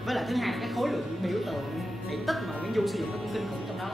Với lại thứ hai là cái khối lượng biểu tượng điển tích mà Nguyễn Du sử dụng nó cũng kinh khủng trong đó.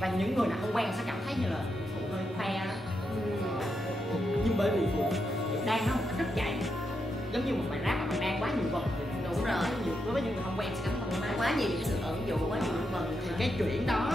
Và những người nào không quen sẽ cảm thấy như là phụ hơi khoe đó. Ừ. nhưng bởi vì phụ đang nó một cách rất dạy. Giống như một bài rap mà bạn đang quá nhiều vần thì Đúng rồi. Nhiều. Đối với những người không quen sẽ cảm thấy thoải mái quá nhiều cái sự ẩn dụ quá nhiều vần thì cái chuyện đó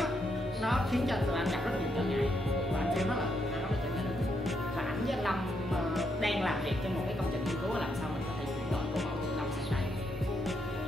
nó khiến cho tụi anh gặp rất nhiều trở ngại. Và anh kêu nó là nó là trở ngại được. Và ảnh với Lâm ờ, đang làm việc trên một cái công trình nghiên cứu là làm sao mình có thể chuyển đổi của mẫu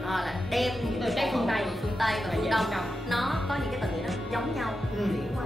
à, là đem những Từ cái phương Tây. phương tây và Về phương đông nó có những cái tầng nghĩa nó giống nhau Ừ. chuyển qua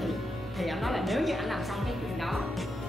thì thì anh nói là nếu như anh làm xong cái chuyện đó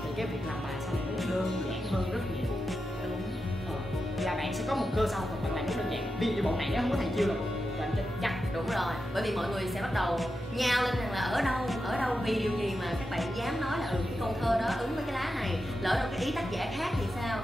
thì cái việc làm bài sau này nó đơn giản hơn rất nhiều. Đúng. Ờ, là bạn sẽ có một cơ sở học tập bạn làm rất đơn giản như bộ này nếu không có thầy chiêu là bạn chắc chắc. Đúng rồi bởi vì mọi người sẽ bắt đầu nhao lên rằng là ở đâu ở đâu vì điều gì mà các bạn dám nói là ừ cái câu thơ đó ứng với cái lá này lỡ đâu cái ý tác giả khác thì sao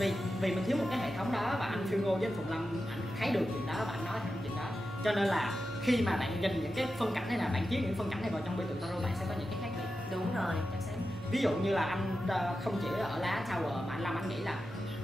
vì vì mình thiếu một cái hệ thống đó và anh Phil Ngô với anh Phùng Lâm anh thấy được chuyện đó và anh nói thẳng chuyện đó. Cho nên là khi mà bạn nhìn những cái phân cảnh này là bạn chiếu những phân cảnh này vào trong biểu tượng tarot bạn sẽ có những cái khác biệt. Đúng rồi. Chắc chắn ví dụ như là anh ờ, không chỉ ở lá Tower mà anh Lâm anh nghĩ là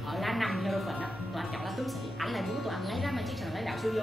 ở lá năm Hierophant á tụi anh chọn lá tướng sĩ anh lại muốn tụi anh lấy lá Magician lấy đạo siêu vô.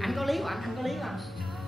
Anh có lý của anh anh có lý của anh.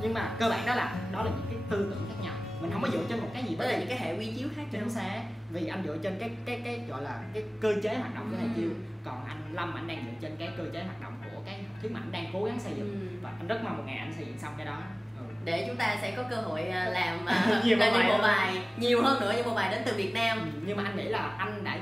Nhưng mà cơ bản đó là đó là những cái tư tưởng khác nhau. Mình không có dựa trên một cái gì đó là những cái hệ quy chiếu khác chính xác vì anh dựa trên cái cái cái gọi là cái cơ chế hoạt động của thầy Ừ. chiêu còn anh lâm anh đang dựa trên cái cơ chế hoạt động của cái học thuyết mà anh đang cố gắng xây dựng. Ừ. và anh rất mong một ngày anh xây dựng xong cái đó. Ừ. để chúng ta sẽ có cơ hội à, làm à, Nhiều làm bộ những bài bộ hơn. bài nhiều hơn nữa những bộ bài đến từ Việt Nam. Ừ, nhưng mà anh nghĩ là anh đã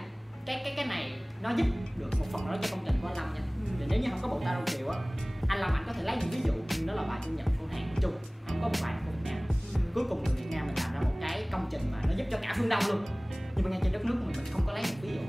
cái cái cái này nó giúp được một phần đó cho công trình của anh lâm nha. Vì nếu như không có bộ tarot kiều á anh lâm anh có thể lấy những ví dụ đó là bài chủ nhật của hàng chung không có một bài của Việt Nam. Cuối cùng người Việt Nam mình làm ra một cái công trình mà nó giúp cho cả phương Đông luôn nhưng mà ngay trên đất nước mình mình không có lấy một ví dụ.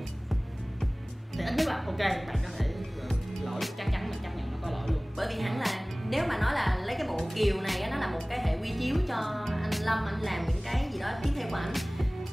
Thì ít nhất là ok bạn có thể ừ, lỗi chắc chắn mình chấp nhận nó có lỗi luôn. Bởi vì hẳn là nếu mà nói là lấy cái bộ kiều này á, nó là một cái hệ quy chiếu cho anh Lâm anh làm những cái gì đó tiếp theo của ảnh.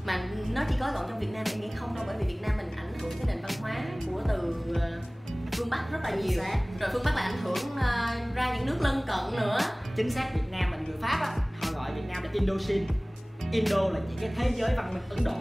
Mà nó chỉ có gọn trong Việt Nam em nghĩ không đâu bởi vì Việt Nam mình ảnh hưởng cái nền văn hóa của từ ờ, phương Bắc rất là nhiều. xác. rồi phương Bắc là ảnh hưởng ờ, ra những nước lân cận nữa. Chính xác Việt Nam mình người Pháp á họ gọi Việt Nam là Indochine Indo là những cái thế giới văn minh Ấn Độ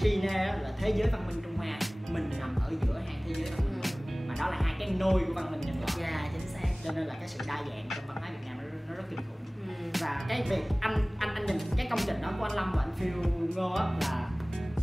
China là thế giới văn minh Trung Hoa. Mình nằm ở giữa hai thế giới văn minh. Mà đó là hai cái nôi của văn minh nhân loại dạ chính xác. Cho nên là cái sự đa dạng trong văn hóa Việt Nam nó, nó rất kinh khủng. Ừ. và cái việc anh anh anh nhìn cái công trình đó của anh Lâm và anh Phiêu Ngô á là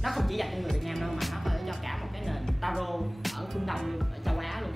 nó không chỉ dành cho người Việt Nam đâu mà nó có thể cho cả một cái nền tarot ở phương Đông luôn ở châu Á luôn.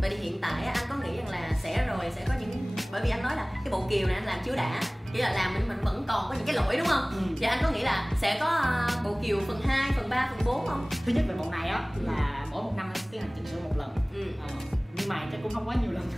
Vậy thì hiện tại anh có nghĩ rằng là sẽ rồi sẽ có những bởi vì anh nói là cái bộ kiều này anh làm chưa đã chỉ là làm mình mình vẫn còn có những cái lỗi đúng không? ừ. Thì anh có nghĩ là sẽ có à, bộ kiều phần 2, phần 3, phần 4 không? thứ nhất về bộ này á là mỗi một năm anh tiến hành chỉnh sửa một lần Ừ. Ờ, nhưng mà chắc cũng không quá nhiều lần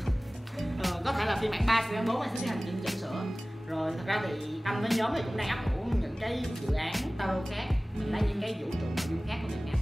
ờ, có thể là phiên bản 3 phiên bản 4 anh sẽ tiến hành chỉnh, sửa rồi thật ra thì anh với nhóm thì cũng đang ấp ủ những cái dự án tarot khác mình lấy những cái vũ trụ nội dung khác của Việt Nam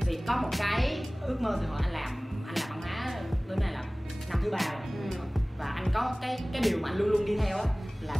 thì có một cái ước mơ từ hồi anh làm anh làm văn hóa đến nay là năm thứ ba rồi Ừ. và anh có cái cái điều mà anh luôn luôn đi theo á là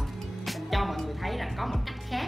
mình cho mọi người thấy rằng có một cách khác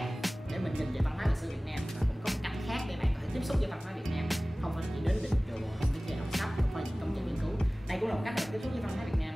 để mình nhìn về văn hóa lịch sử Việt Nam và cũng có một cách khác để bạn có thể tiếp xúc với văn hóa Việt Nam không phải chỉ đến định chùa không phải chỉ đọc sách không phải những công trình nghiên cứu đây cũng là một cách để tiếp xúc với văn hóa Việt Nam.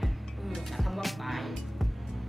Ừ. là thông qua bài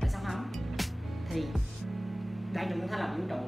tại sao không thì đây đừng có làm vũ trụ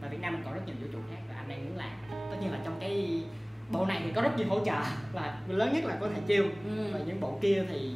và Việt Nam mình còn rất nhiều vũ trụ khác và anh đang muốn làm tất nhiên là trong cái bộ này thì có rất nhiều hỗ trợ và lớn nhất là có thể chiêu Ừ. và những bộ kia thì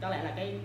có lẽ là cái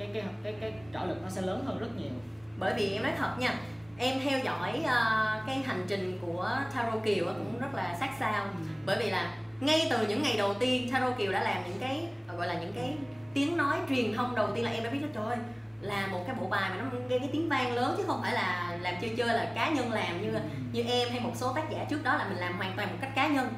cái cái cái cái trợ lực nó sẽ lớn hơn rất nhiều. Bởi vì em nói thật nha Em theo dõi à, cái hành trình của Tarot Kiều cũng rất là sát sao. Bởi vì là ngay từ những ngày đầu tiên Tarot Kiều đã làm những cái gọi là những cái tiếng nói truyền thông đầu tiên là em đã biết đó trời ơi là một cái bộ bài mà nó gây cái tiếng vang lớn chứ không phải là làm chơi chơi là cá nhân làm như như em hay một số tác giả trước đó là mình làm hoàn toàn một cách cá nhân.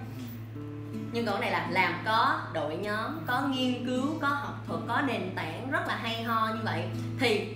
Nhưng còn cái này là làm có đội nhóm có nghiên cứu có học thuật có nền tảng rất là hay ho như vậy. Thì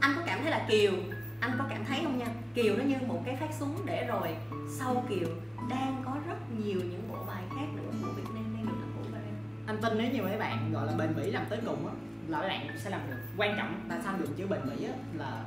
anh có cảm thấy là kiều anh có cảm thấy không nha? Kiều nó như một cái phát súng để rồi sau kiều đang có rất nhiều những bộ bài khác nữa của việt nam đang được ủ và ra anh tin nếu như mấy bạn gọi là bền bỉ làm tới cùng á là bạn sẽ làm được quan trọng. Tại sao dùng chữ bền bỉ á là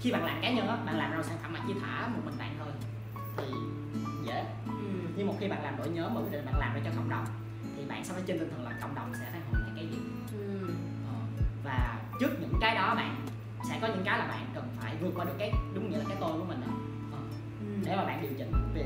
khi bạn làm cá nhân á bạn làm ra sản phẩm mà chỉ thả một mình bạn thôi thì dễ. Ừ. nhưng một khi bạn làm đội nhóm và quyết định bạn làm ra cho cộng đồng thì bạn sẽ phải trên tinh thần là cộng đồng sẽ phải hoàn thành cái gì và trước những cái đó bạn sẽ có những cái là bạn cần phải vượt qua được cái đúng nghĩa là cái tôi của mình đó. Ờ, Ừ. để mà bạn điều chỉnh về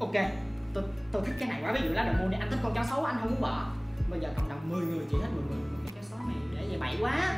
ok tôi tôi thích cái này quá ví dụ lá đồng môn này anh thích con chó xấu anh không muốn bỏ. Bây giờ cộng đồng 10 người chỉ hết 10 người. Cái chó xấu này để vậy bậy quá.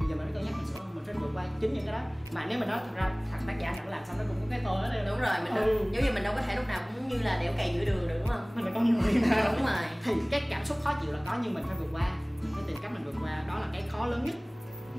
Bây giờ mình mới cân nhắc mình sửa mình phải vượt qua chính những cái đó. Mà nếu mình nói thật ra thằng tác giả nào làm xong nó cũng có cái tôi ở đây đúng rồi mình Ừ. giống như mình đâu có thể lúc nào cũng như là đẽo cày giữa đường được đúng không? Mình là con người mà. Đúng rồi. Thì cái cảm xúc khó chịu là có nhưng mình phải vượt qua. phải tìm cách mình vượt qua đó là cái khó lớn nhất.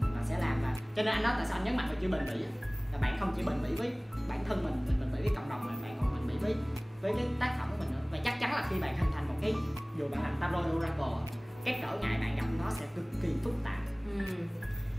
Và sẽ làm và cho nên anh nói tại sao anh nhấn mạnh vào chữ bền bỉ là bạn không chỉ bền bỉ với bản thân mình mình bền bỉ với cộng đồng mà bạn còn bền bỉ với với cái tác phẩm của mình nữa. Và chắc chắn là khi bạn hình thành một cái dù bạn làm tarot hay oracle cái trở ngại bạn gặp nó sẽ cực kỳ phức tạp. Ừ.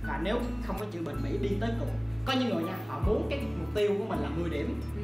và nếu không có chữ bền bỉ đi tới cùng có những người nha họ muốn cái mục tiêu của mình là 10 điểm. Ừ.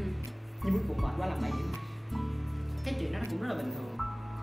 nhưng cuối cùng mệt quá làm 7 điểm cái chuyện đó nó cũng rất là bình thường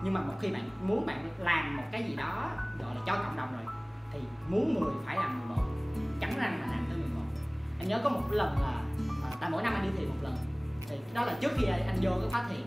nhưng mà một khi bạn muốn bạn làm một cái gì đó, gọi là cho cộng đồng rồi, thì muốn 10 phải làm 11 chẳng rằng là làm tới 11 anh nhớ có một lần là à, tại mỗi năm anh đi thiền một lần. Thì đó là trước khi anh vô cái khóa thiền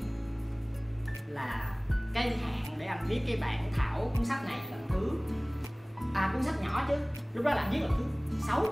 là cái hạn để anh viết cái bản thảo cuốn sách này lần thứ à cuốn sách nhỏ chứ. Lúc đó là anh viết lần thứ sáu,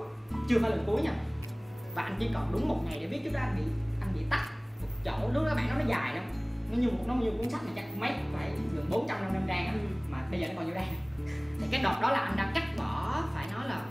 chưa phải lần cuối nha. Và anh chỉ còn đúng một ngày để viết, trước đó anh bị anh bị tắt một chỗ. Lúc đó bạn nó nó dài lắm nó như một nó như cuốn sách mà chắc mấy phải gần 400 năm trang á. Ừ. mà bây giờ nó còn nhiêu đây. Thì cái đợt đó là anh đã cắt bỏ phải nói là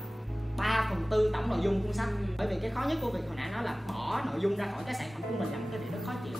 3 phần tư tổng nội dung cuốn sách. Ừ. bởi vì cái khó nhất của việc hồi nãy nó là bỏ nội dung ra khỏi cái sản phẩm của mình là một cái điều rất khó chịu.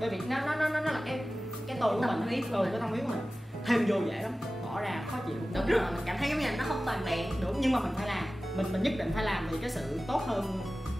Bởi vì nó nó nó nó là cái cái tôi của mình huyết của ừ, tâm huyết của mình. Thêm vô dễ lắm. Bỏ ra khó chịu. Đúng rồi mình cảm thấy giống như là nó không toàn vẹn. Đúng nhưng mà mình phải làm. Mình mình nhất định phải làm vì cái sự tốt hơn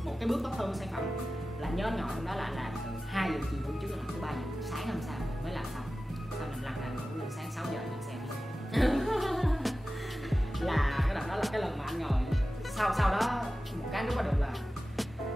một cái bước tốt hơn sản phẩm. Là nhớ nhỏ trong đó là làm từ hai giờ chiều hôm trước là tới ba giờ sáng hôm sau mới làm xong. Sau mình lăn ra ngủ đến sáng 6 giờ nhận xe đi là cái lần đó là cái lần mà anh ngồi. Sau sau đó một cái lúc bắt được là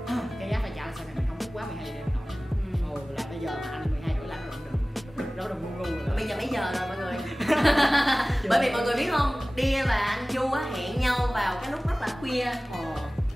"À, cái giá phải trả là sau này mình không hút quá 12 đêm nổi Ừ. ồ là bây giờ mà anh 12 rưỡi là anh rồi đừng đó đừng ngu ngu rồi. Bây giờ mấy giờ rồi mọi người? Bởi vì mọi người biết không Dia và anh Du á hẹn nhau vào cái lúc rất là khuya. Ồ,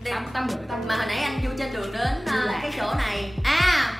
Đi- tám tám rưỡi tám mà hồi nãy anh Du trên đường đến lạc. cái chỗ này. À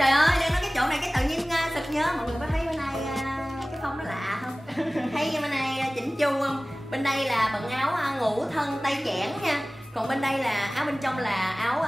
trời ơi đang nói cái chỗ này cái tự nhiên à, sực nhớ mọi người có thấy bên này à, cái phong nó lạ không? Thấy bên này à, chỉnh chu không? Bên đây là bận áo ngủ thân tay giãn nha. Còn bên đây là áo bên trong là áo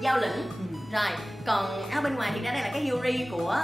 giao lĩnh Ừ. rồi còn áo bên ngoài thì ra đây là cái Yuri của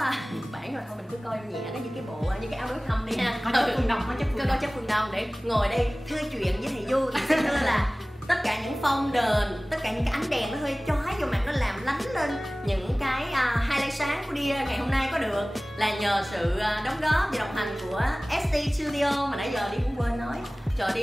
Bản rồi. Thôi mình cứ coi nhẹ cái như cái bộ như cái áo đối thâm đi ha. Có chất phương đông có chất phương đông. có chất phương đông. Để ngồi đây thưa chuyện với thầy Du thưa là tất cả những phong đền tất cả những cái ánh đèn nó hơi chói vô mặt nó làm lánh lên những cái uh, highlight sáng của Dia ngày hôm nay có được. Là nhờ sự à, đóng góp và đồng hành của ST Studio mà nãy giờ đi cũng quên nói. Trời đi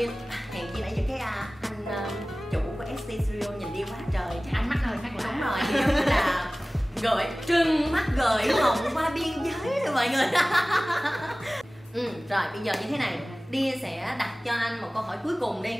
hèn chi nãy giờ cái à, anh à, chủ của ST Studio nhìn đi quá trời. Ánh mắt hơi khác lạ đúng rồi thì là gợi trừng mắt gợi hồng qua biên giới rồi mọi người. Ừ, rồi bây giờ như thế này. Dia sẽ đặt cho anh một câu hỏi cuối cùng đi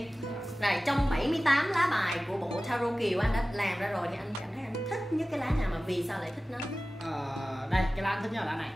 Rồi trong 78 lá bài của bộ Tarot Kiều anh đã làm ra rồi thì anh cảm thấy anh thích nhất cái lá nào mà vì sao lại thích nó? Ờ, đây cái lá anh thích nhất là lá này.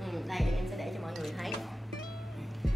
Ừ, Đây thì em sẽ để cho mọi người thấy.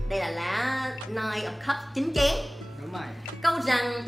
Đây là lá Nine of Cups chín chén. Đúng rồi. Câu rằng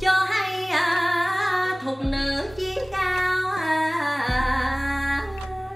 cho hay à, thục nữ chí cao à.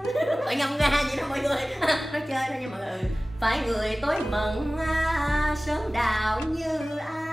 phải ngâm nga vậy đó mọi người. Nói chơi thôi nha mọi người. Phải người tối mộng à, sớm đào như ai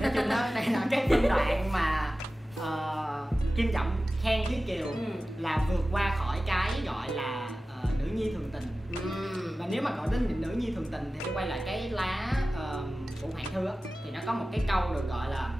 nói chung đó đây là cái phân đoạn mà ờ, kim trọng khen với kiều Ừ. là vượt qua khỏi cái gọi là ờ, nữ nhi thường tình. Ừ. và nếu mà gọi đến nữ nhi thường tình thì tôi quay lại cái lá ờ, của hoàng thư á thì nó có một cái câu được gọi là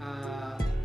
ờ,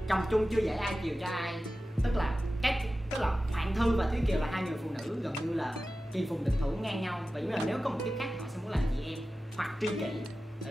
chồng chung chưa dễ ai chiều cho ai. Tức là cái tức là hoàng thư và thúy kiều là hai người phụ nữ gần như là kỳ phùng địch thủ ngang nhau. Và giống như là nếu có một kiếp khác họ sẽ muốn làm chị em hoặc tri kỷ.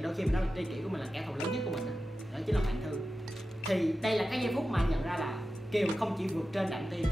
Đôi khi mình nói là tri kỷ của mình là kẻ thù lớn nhất của mình đó, đó chính là hoàng thư thì đây là cái giây phút mà anh nhận ra là kiều không chỉ vượt trên đạm tiên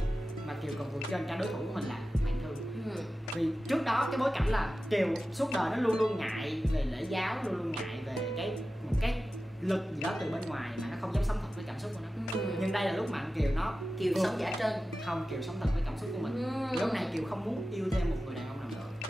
mà kiều còn vượt trên cả đối thủ của mình là hoàng thư. Ừ. vì trước đó cái bối cảnh là kiều suốt đời nó luôn luôn ngại về lễ giáo luôn luôn ngại về cái một cái lực gì đó từ bên ngoài mà nó không dám sống thật với cảm xúc của nó. Ừ. nhưng đây là lúc mà anh kiều nó kiều sống giả trên không kiều sống thật với cảm xúc của mình. Ừ. lúc này kiều không muốn yêu thêm một người đàn ông nào nữa.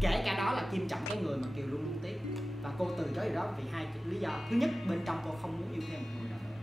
Kể cả đó là kim trọng cái người mà kiều luôn luôn tiếc cô từ chối điều đó vì hai lý do. Thứ nhất bên trong cô không muốn yêu thêm một người nào nữa.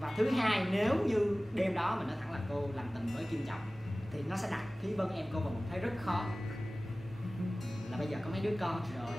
Và thứ hai nếu như đêm đó mình nói thẳng là cô làm tình với kim trọng thì nó sẽ đặt khí vân em cô vào một thế rất khó. Là bây giờ có mấy đứa con rồi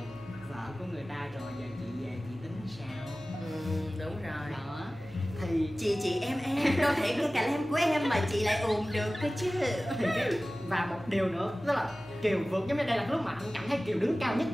vợ của người ta rồi giờ chị về chị tính sao? Ừ, đúng rồi. Đó. Thì chị chị em em đâu thể cái cả em của em mà chị lại ùm được cơ chứ. Thì cái và một điều nữa tức là kiều vượt giống như đây là lúc mà anh cảm thấy kiều đứng cao nhất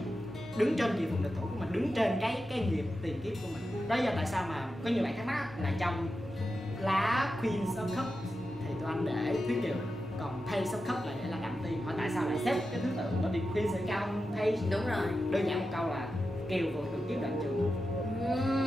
đứng trên kỳ phùng địch thủ đứng trên cái cái nghiệp tiền kiếp của mình. Đó là tại sao mà có nhiều bạn thắc mắc là trong lá queen of cup thì tụi anh để thúy kiều còn page of cup là để là đạm tiên hỏi tại sao lại xếp cái thứ tự bởi vì queen sẽ cao hơn page đúng rồi. Đơn giản một câu là kiều vượt được kiếp đoạn trường.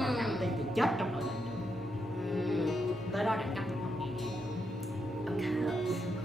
Còn đạm tiên thì chết trong nội đoạn trường. Tới đó đẳng cấp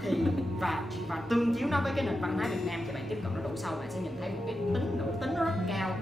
thì và và tương chiếu nó với cái nền văn hóa Việt Nam khi bạn tiếp cận nó đủ sâu bạn sẽ nhìn thấy một cái tính nữ tính nó rất cao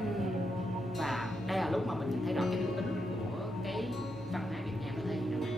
lúc mà mình nhìn thấy rõ cái nữ tính của cái văn hóa Việt Nam nó thể hiện ra ngoài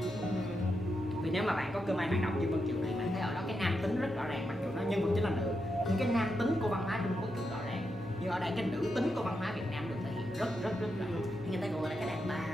vì nếu mà bạn có cơ may bạn đọc như Vân Kiều này bạn thấy ở đó cái nam tính rất rõ ràng mặc dù nó nhân vật chính là nữ nhưng cái nam tính của văn hóa Trung Quốc rất rõ ràng. Nhưng ở đây cái nữ tính của văn hóa Việt Nam được thể hiện rất rất rất rõ. Người ta gọi là cái đàn bà.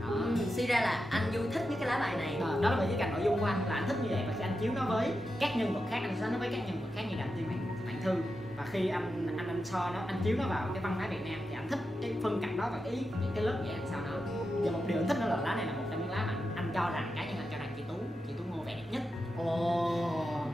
Đó. Ừ. suy ra là anh du thích với cái lá bài này. Ờ, đó là bởi cái cạnh nội dung của anh là anh thích như vậy và khi anh chiếu nó với các nhân vật khác anh so nó với các nhân vật khác như đạm tiên hoàng, hoàng thư. Và khi anh anh anh so nó anh chiếu nó vào cái văn hóa Việt Nam thì anh thích cái phân cảnh đó và cái ý những cái lớp dạy sao đó. Và một điều anh thích nữa là lá này là một trong những lá mà anh, cho rằng cá nhân anh cho rằng chị tú chị tú ngô vẻ đẹp nhất. Ồ.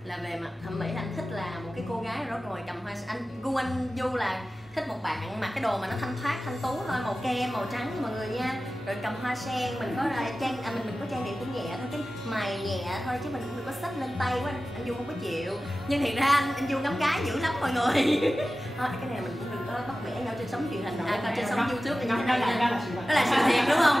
Là về mặt thẩm mỹ là anh thích là một cái cô gái đó ngồi cầm hoa anh gu anh du là thích một bạn mặc cái đồ mà nó thanh thoát thanh tú thôi màu kem màu trắng như mọi người nha. Rồi cầm hoa sen mình có là trang à, mình mình có trang điểm cũng nhẹ thôi cái mày nhẹ thôi chứ mình cũng đừng có xách lên tay quá anh, anh du không có chịu. Nhưng thiệt ra anh anh du ngắm gái dữ lắm mọi người. Thôi cái này mình cũng có bắt bẻ nhau trên sóng truyền hình à, trên sóng youtube như thế này đó là sự thiệt đúng không?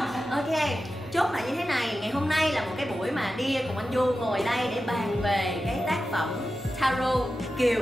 Ok chốt lại như thế này. Ngày hôm nay là một cái buổi mà đi cùng anh du ngồi đây để bàn về cái tác phẩm tarot kiều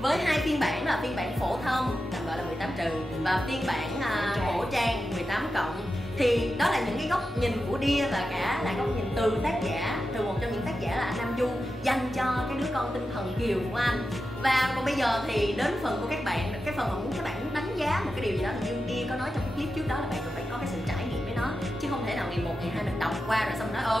với hai phiên bản là phiên bản phổ thông tạm gọi là 18 trừ và phiên bản uh, cổ trang 18 cộng. Thì đó là những cái góc nhìn của Dia và cả là góc nhìn từ tác giả từ một trong những tác giả là anh Nam Du dành cho cái đứa con tinh thần kiều của anh và còn bây giờ thì đến phần của các bạn, cái phần mà muốn các bạn đánh giá một cái điều gì đó, thì như đi có nói trong cái clip trước đó là bạn cần phải có cái sự trải nghiệm với nó, chứ không thể nào ngày một, ngày hai mình đọc qua rồi xong nói, ơ,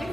cái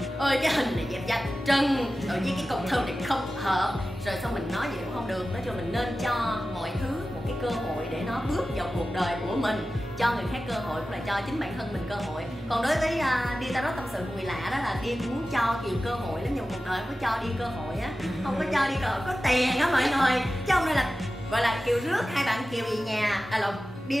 ơi, cái hình này dẹp da trần rồi với cái cục thư này không hợp. Rồi xong mình nói vậy cũng không được, nói chung mình nên cho mọi thứ cơ hội để nó bước vào cuộc đời của mình cho người khác cơ hội cũng là cho chính bản thân mình cơ hội. Còn đối với uh, đi tarot tâm sự của người lạ đó là đi muốn cho kiều cơ hội đến nhiều cuộc đời không có cho đi cơ hội á không có cho đi cơ hội có tiền á mọi người. Chứ không đây là gọi là kiều rước hai bạn kiều về nhà à lộn đi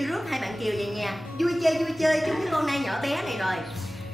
rước hai bạn kiều về nhà. Vui chơi vui chơi chung với con nay nhỏ bé này rồi.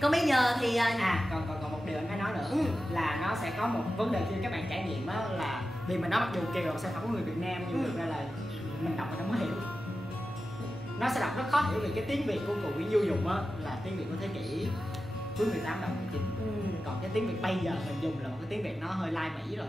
Còn bây giờ thì uh, à còn còn còn một điều anh phải nói nữa ừ. là nó sẽ có một vấn đề khi các bạn trải nghiệm á là vì mình nói mặc dù kiều là sản phẩm của người việt nam nhưng ừ. thực ra là mình đọc mình không có hiểu. Nó sẽ đọc rất khó hiểu vì cái tiếng việt của cụ nguyễn du dùng á là tiếng việt của thế kỷ cuối 18 đầu 19 ừ. còn cái tiếng việt bây giờ mình dùng là một cái tiếng việt nó hơi lai mỹ rồi.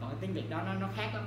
Còn cái tiếng việt đó nó nó khác lắm.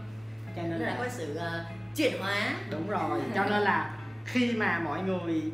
Cho nên nó là có sự uh, chuyển hóa. Đúng rồi cho nên là khi mà mọi người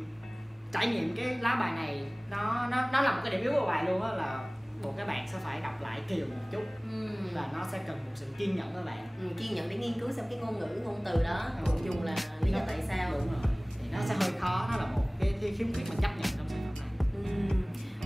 trải nghiệm cái lá bài này nó nó nó là một cái điểm yếu của bài luôn á là buộc các bạn sẽ phải đọc lại kiều một chút. Ừ. và nó sẽ cần một sự kiên nhẫn các bạn. Ừ, kiên nhẫn để nghiên cứu xem cái ngôn ngữ ngôn từ đó. Ừ. dùng là lý do tại sao. Đúng rồi. Thì nó sẽ hơi khó nó là một cái, cái khiếm khuyết mà chấp nhận trong sản phẩm này. Ừ.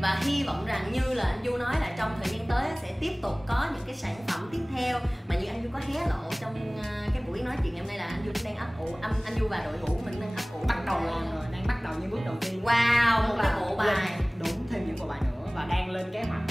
và hy vọng rằng như là anh Du nói là trong thời gian tới sẽ tiếp tục có những cái sản phẩm tiếp theo. Mà như anh Du có hé lộ trong uh, cái buổi nói chuyện ngày hôm nay là anh Du đang ấp ủ anh anh Du và đội ngũ mình đang ấp ủ. Bắt đầu làm rồi đang bắt đầu như bước đầu tiên. Wow một cái bộ bài. đúng thêm những bộ bài nữa và đang lên kế hoạch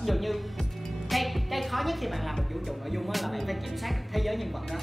ví dụ như cái cái khó nhất khi bạn làm một vũ trụ nội dung á là bạn phải kiểm soát thế giới nhân vật đó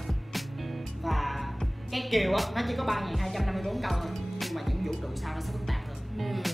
và cái kiều á, nó chỉ có ba hai trăm năm mươi bốn câu thôi, nhưng mà những vũ trụ sau nó sẽ phức tạp hơn ừ.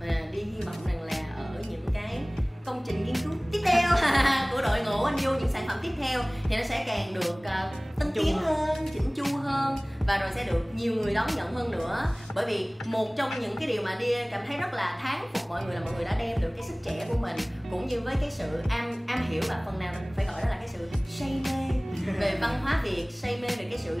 và đi hy vọng rằng là ở những cái công trình nghiên cứu tiếp theo của đội ngũ anh vô những sản phẩm tiếp theo thì nó sẽ càng được uh, tân tiến hơn. chỉnh chu hơn và rồi sẽ được nhiều người đón nhận hơn nữa. Bởi vì một trong những cái điều mà đi cảm thấy rất là thán phục mọi người là mọi người đã đem được cái sức trẻ của mình cũng như với cái sự am am hiểu và phần nào mình phải gọi đó là cái sự say mê về văn hóa việt say mê về cái sự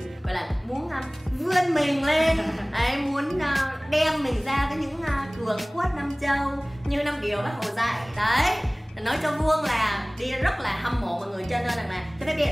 gọi là muốn um, vươn mình lên. Đấy, muốn uh, đem mình ra với những uh, cường quất năm châu như năm điều bác hồ dạy. Đấy nói cho vuông là đi rất là hâm mộ mọi người cho nên là mà cho phép đi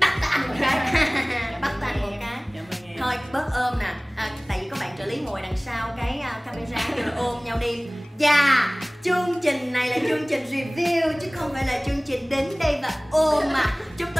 bắt ta ăn một cái. Bắt ta ăn một cái. Thôi bớt ôm nè. À, tại vì có bạn trợ lý ngồi đằng sau cái uh, camera kêu ôm nhau đi. Dạ chương trình này là chương trình review chứ không phải là chương trình đến đây và ôm mà chúng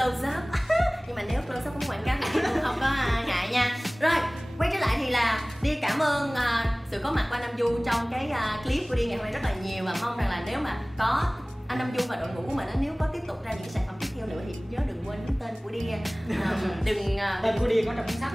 close up. Nhưng mà nếu close up không quảng cáo thì cũng không có ngại nha. Rồi quay trở lại thì là đi cảm ơn uh, sự có mặt của anh Nam Du trong cái uh, clip của đi ngày hôm nay rất là nhiều và mong rằng là nếu mà có anh Nam Du và đội ngũ của mình nếu có tiếp tục ra những sản phẩm tiếp theo nữa thì nhớ đừng quên cái tên của đi uh, đừng uh... tên của đi có trong cuốn sách.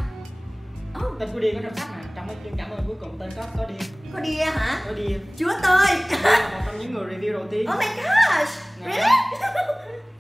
Oh. tên của đi có trong sách mà. Trong cái cảm ơn cuối cùng tên có có đi có đi hả? Có đi chúa tôi. Là một trong những người review đầu tiên. Oh my gosh. Really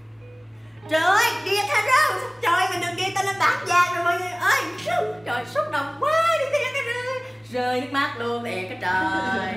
trời ơi đi tha rau. Trời, mình đừng ghi tên lên bảng vàng rồi mọi người ơi. Trời, xúc động quá, đi theo cái rơi. Rơi nước mắt luôn, mẹ cái trời.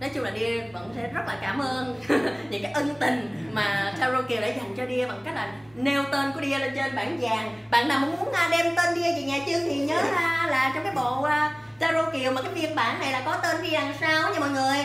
Nói chung là đi vẫn sẽ rất là cảm ơn những cái ân tình mà Tarot Kiều đã dành cho Dia bằng cách là nêu tên của Dia lên trên bảng vàng. Bạn nào muốn à, đem tên Dia về nhà chương thì nhớ ra là trong cái bộ à, Tarot Kiều mà cái phiên bản này là có tên Dia đằng sau nha mọi người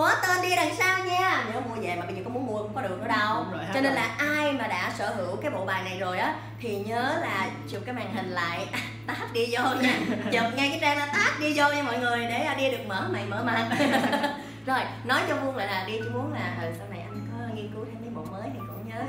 có tên đi đằng sau nha. Nếu mua về mà bây giờ có muốn mua cũng có được nữa đâu. Rồi, cho nên là ai mà đã sở hữu cái bộ bài này rồi á thì nhớ là chụp cái màn hình lại. Tát đi vô nha. Chụp ngay cái trang là tát đi vô nha mọi người để đi được mở mày mở mặt rồi nói cho vuông lại là đi chỉ muốn là ừ, sau này anh có nghiên cứu thêm mấy bộ mới thì cũng nhớ.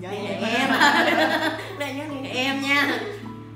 Nhớ em. em. Nhớ em nha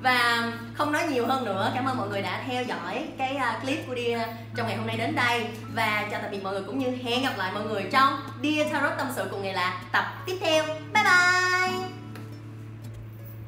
và không nói nhiều hơn nữa, cảm ơn mọi người đã theo dõi cái à, clip của Dia trong ngày hôm nay đến đây. Và chào tạm biệt mọi người cũng như hẹn gặp lại mọi người trong Dia Tarot tâm sự cùng ngày là tập tiếp theo. Bye bye!